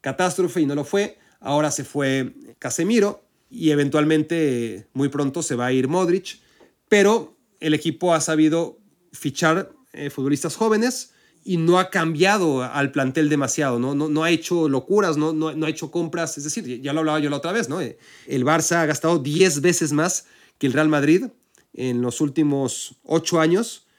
catástrofe y no lo fue. Ahora se fue Casemiro y eventualmente muy pronto se va a ir Modric, pero el equipo ha sabido fichar eh, futbolistas jóvenes y no ha cambiado al plantel demasiado, ¿no? No, no ha hecho locuras, no, no, no, ha hecho compras, es decir, ya lo hablaba yo la otra vez, ¿no? El Barça ha gastado 10 veces más que el Real Madrid en los últimos 8 años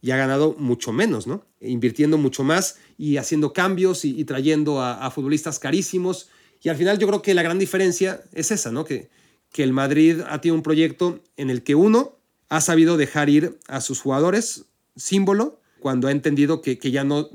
y ha ganado mucho menos, ¿no? Invirtiendo mucho más y haciendo cambios y, trayendo a, futbolistas carísimos. Y al final yo creo que la gran diferencia es esa, ¿no? Que, que el Madrid ha tenido un proyecto en el que uno ha sabido dejar ir a sus jugadores, símbolo, cuando ha entendido que, ya no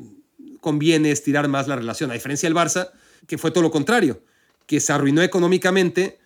conviene estirar más la relación. A diferencia del Barça, que fue todo lo contrario, que se arruinó económicamente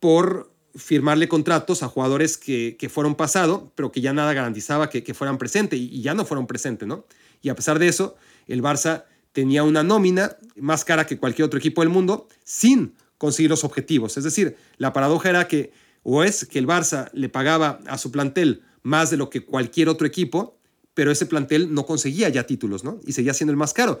por firmarle contratos a jugadores que, fueron pasado, pero que ya nada garantizaba que, fueran presente y, ya no fueron presente, ¿no? Y a pesar de eso, el Barça tenía una nómina más cara que cualquier otro equipo del mundo sin conseguir los objetivos. Es decir, la paradoja era que o es que el Barça le pagaba a su plantel más de lo que cualquier otro equipo, pero ese plantel no conseguía ya títulos, ¿no? Y seguía siendo el más caro.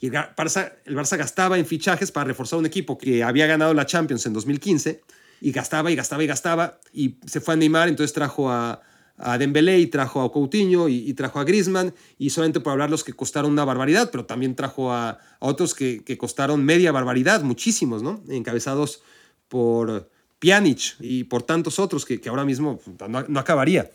Y el Barça, el Barça gastaba en fichajes para reforzar un equipo que había ganado la Champions en 2015 y gastaba y gastaba y gastaba y se fue a Neymar, entonces trajo a, a Dembélé y trajo a Coutinho y, trajo a Griezmann y solamente por hablar los que costaron una barbaridad, pero también trajo a, otros que, que, costaron media barbaridad, muchísimos, ¿no? Encabezados por Pjanic y por tantos otros que, ahora mismo no, acabaría.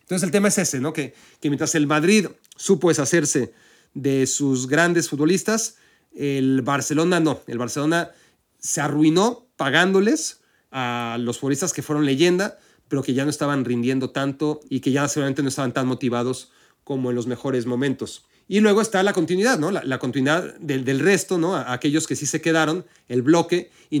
Entonces el tema es ese, ¿no? Que, que mientras el Madrid supo deshacerse de sus grandes futbolistas, el Barcelona no. El Barcelona se arruinó pagándoles a los futbolistas que fueron leyenda, pero que ya no estaban rindiendo tanto y que ya seguramente no estaban tan motivados como en los mejores momentos. Y luego está la continuidad, ¿no? La, continuidad del, del, resto, ¿no? aquellos que sí se quedaron, el bloque, y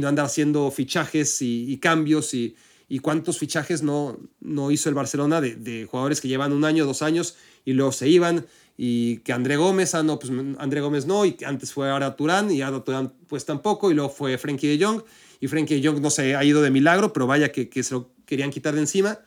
no andar haciendo fichajes y, cambios y, y, cuántos fichajes no, no hizo el Barcelona de, de, jugadores que llevan un año, dos años y luego se iban y que André Gómez, ah, no, pues André Gómez no, y antes fue ahora Turán y ahora Turán pues tampoco, y luego fue Frenkie de Jong, y Frenkie de Jong no se ha ido de milagro, pero vaya que, que se lo querían quitar de encima.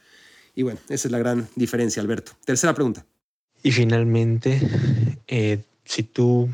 Y bueno, esa es la gran diferencia, Alberto. Tercera pregunta. Y finalmente, eh, si tú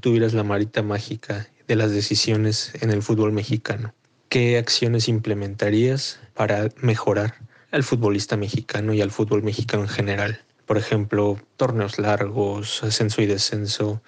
tuvieras la marita mágica de las decisiones en el fútbol mexicano, ¿qué acciones implementarías para mejorar al futbolista mexicano y al fútbol mexicano en general? Por ejemplo, torneos largos, ascenso y descenso,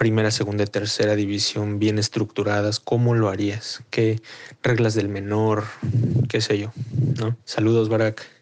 primera, segunda y tercera división bien estructuradas, ¿cómo lo harías? ¿Qué reglas del menor? ¿Qué sé yo? ¿No? Saludos, Barak.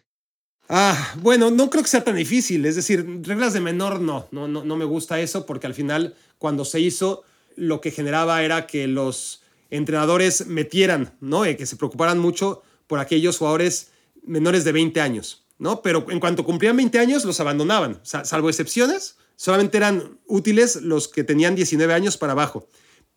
Ah, bueno, no creo que sea tan difícil. Es decir, reglas de menor no, no, no, no me gusta eso porque al final cuando se hizo lo que generaba era que los entrenadores metieran, ¿no? que se preocuparan mucho por aquellos jugadores menores de 20 años, ¿no? Pero en cuanto cumplían 20 años los abandonaban, salvo excepciones, solamente eran útiles los que tenían 19 años para abajo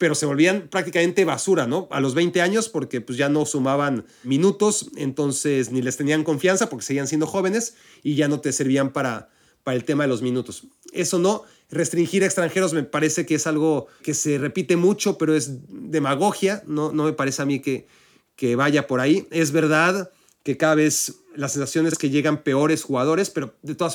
pero se volvían prácticamente basura, ¿no? A los 20 años porque pues ya no sumaban minutos, entonces ni les tenían confianza porque seguían siendo jóvenes y ya no te servían para, para el tema de los minutos. Eso no, restringir a extranjeros me parece que es algo que se repite mucho, pero es demagogia, no, no me parece a mí que, que vaya por ahí. Es verdad que cada vez las sensaciones que llegan peores jugadores, pero de todas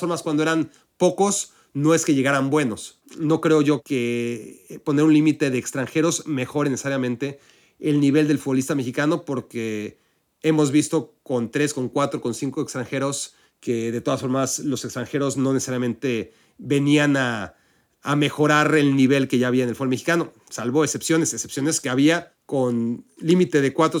formas cuando eran pocos, no es que llegaran buenos. No creo yo que poner un límite de extranjeros mejore necesariamente el nivel del futbolista mexicano porque hemos visto con tres, con cuatro, con cinco extranjeros que de todas formas los extranjeros no necesariamente venían a, a mejorar el nivel que ya había en el fútbol mexicano, salvo excepciones, excepciones que había con límite de cuatro o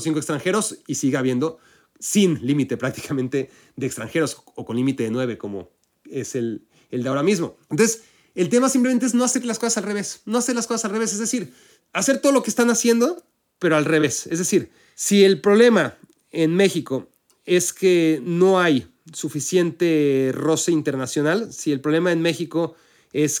cinco extranjeros y sigue habiendo sin límite prácticamente de extranjeros o con límite de nueve como es el, el de ahora mismo. Entonces, el tema simplemente es no hacer las cosas al revés, no hacer las cosas al revés, es decir, hacer todo lo que están haciendo, pero al revés. Es decir, si el problema en México es que no hay suficiente roce internacional, si el problema en México es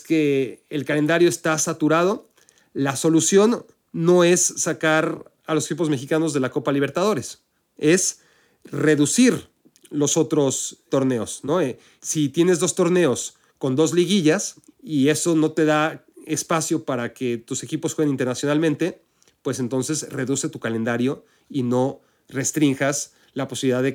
que el calendario está saturado, la solución no es sacar a los equipos mexicanos de la Copa Libertadores, es reducir los otros torneos. ¿no? Eh, si tienes dos torneos con dos liguillas y eso no te da espacio para que tus equipos jueguen internacionalmente, pues entonces reduce tu calendario y no restrinjas la posibilidad de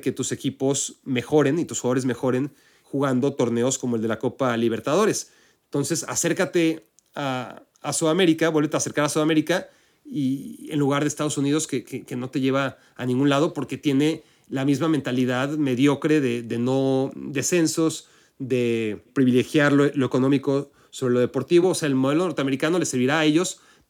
que tus equipos mejoren y tus jugadores mejoren jugando torneos como el de la Copa Libertadores. Entonces, acércate a, Sudamérica, vuelve a acercar a Sudamérica y en lugar de Estados Unidos que, que no te lleva a ningún lado porque tiene la misma mentalidad mediocre de, no descensos, de privilegiar lo, económico sobre lo deportivo. O sea, el modelo norteamericano le servirá a ellos,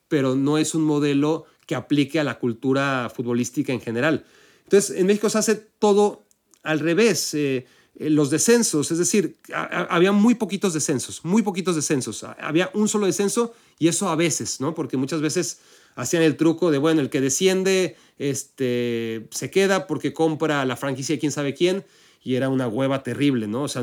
pero no es un modelo que aplique a la cultura futbolística en general. Entonces, en México se hace todo al revés. Eh, eh, los descensos, es decir, había muy poquitos descensos, muy poquitos descensos. Había un solo descenso y eso a veces, ¿no? Porque muchas veces hacían el truco de, bueno, el que desciende este, se queda porque compra la franquicia de quién sabe quién y era una hueva terrible, ¿no? O sea,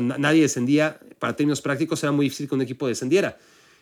nadie descendía, para términos prácticos era muy difícil que un equipo descendiera.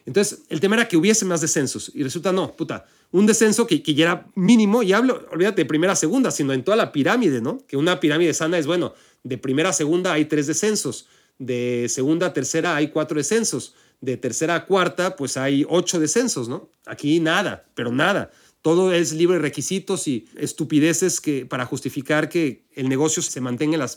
Entonces, el tema era que hubiese más descensos y resulta no, puta, un descenso que, que ya era mínimo, y hablo, olvídate de primera a segunda, sino en toda la pirámide, ¿no? Que una pirámide sana es, bueno, de primera a segunda hay tres descensos, de segunda a tercera hay cuatro descensos, de tercera a cuarta, pues hay ocho descensos, ¿no? Aquí nada, pero nada. Todo es libre de requisitos y estupideces que, para justificar que el negocio se mantenga en las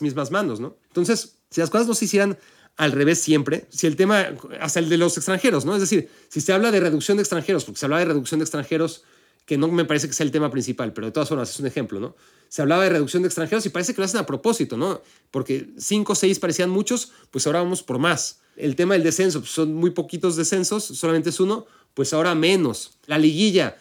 mismas manos, ¿no? Entonces, si las cosas no se hicieran al revés siempre. Si el tema, hasta el de los extranjeros, ¿no? Es decir, si se habla de reducción de extranjeros, porque se habla de reducción de extranjeros, que no me parece que sea el tema principal, pero de todas formas es un ejemplo, ¿no? Se hablaba de reducción de extranjeros y parece que lo hacen a propósito, ¿no? Porque cinco o seis parecían muchos, pues ahora vamos por más. El tema del descenso, pues son muy poquitos descensos, solamente es uno, pues ahora menos. La liguilla,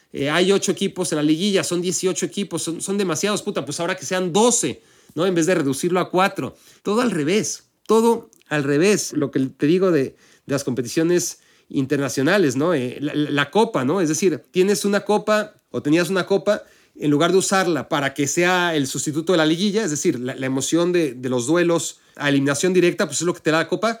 eh, hay ocho equipos en la liguilla, son 18 equipos, son, son demasiados, puta, pues ahora que sean 12, ¿no? En vez de reducirlo a cuatro. Todo al revés, todo al revés. Lo que te digo de, las competiciones internacionales, ¿no? Eh, la, copa, ¿no? Es decir, tienes una copa o tenías una copa, en lugar de usarla para que sea el sustituto de la liguilla, es decir, la, emoción de, de, los duelos a eliminación directa, pues es lo que te da la copa,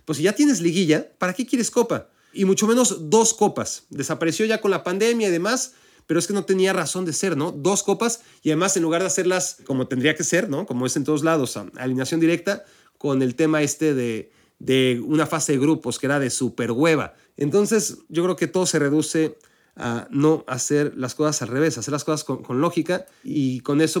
pues si ya tienes liguilla, ¿para qué quieres copa? Y mucho menos dos copas. Desapareció ya con la pandemia y demás, pero es que no tenía razón de ser, ¿no? Dos copas y además en lugar de hacerlas como tendría que ser, ¿no? Como es en todos lados, alineación directa, con el tema este de, de una fase de grupos que era de super hueva. Entonces yo creo que todo se reduce a no hacer las cosas al revés, hacer las cosas con, lógica y con eso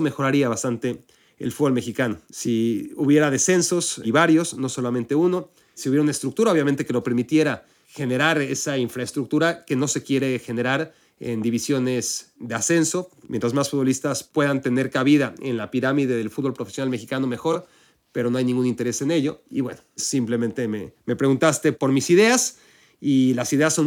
mejoraría bastante el fútbol mexicano. Si hubiera descensos y varios, no solamente uno, si hubiera una estructura obviamente que lo permitiera generar esa infraestructura que no se quiere generar en divisiones de ascenso, mientras más futbolistas puedan tener cabida en la pirámide del fútbol profesional mexicano mejor, pero no hay ningún interés en ello. Y bueno, simplemente me, me preguntaste por mis ideas y las ideas son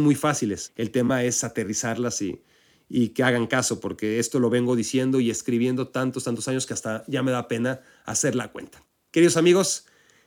muy fáciles. El tema es aterrizarlas y, y que hagan caso, porque esto lo vengo diciendo y escribiendo tantos, tantos años que hasta ya me da pena hacer la cuenta. Queridos amigos,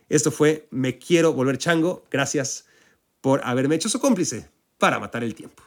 esto fue Me Quiero Volver Chango. Gracias por haberme hecho su cómplice para matar el tiempo.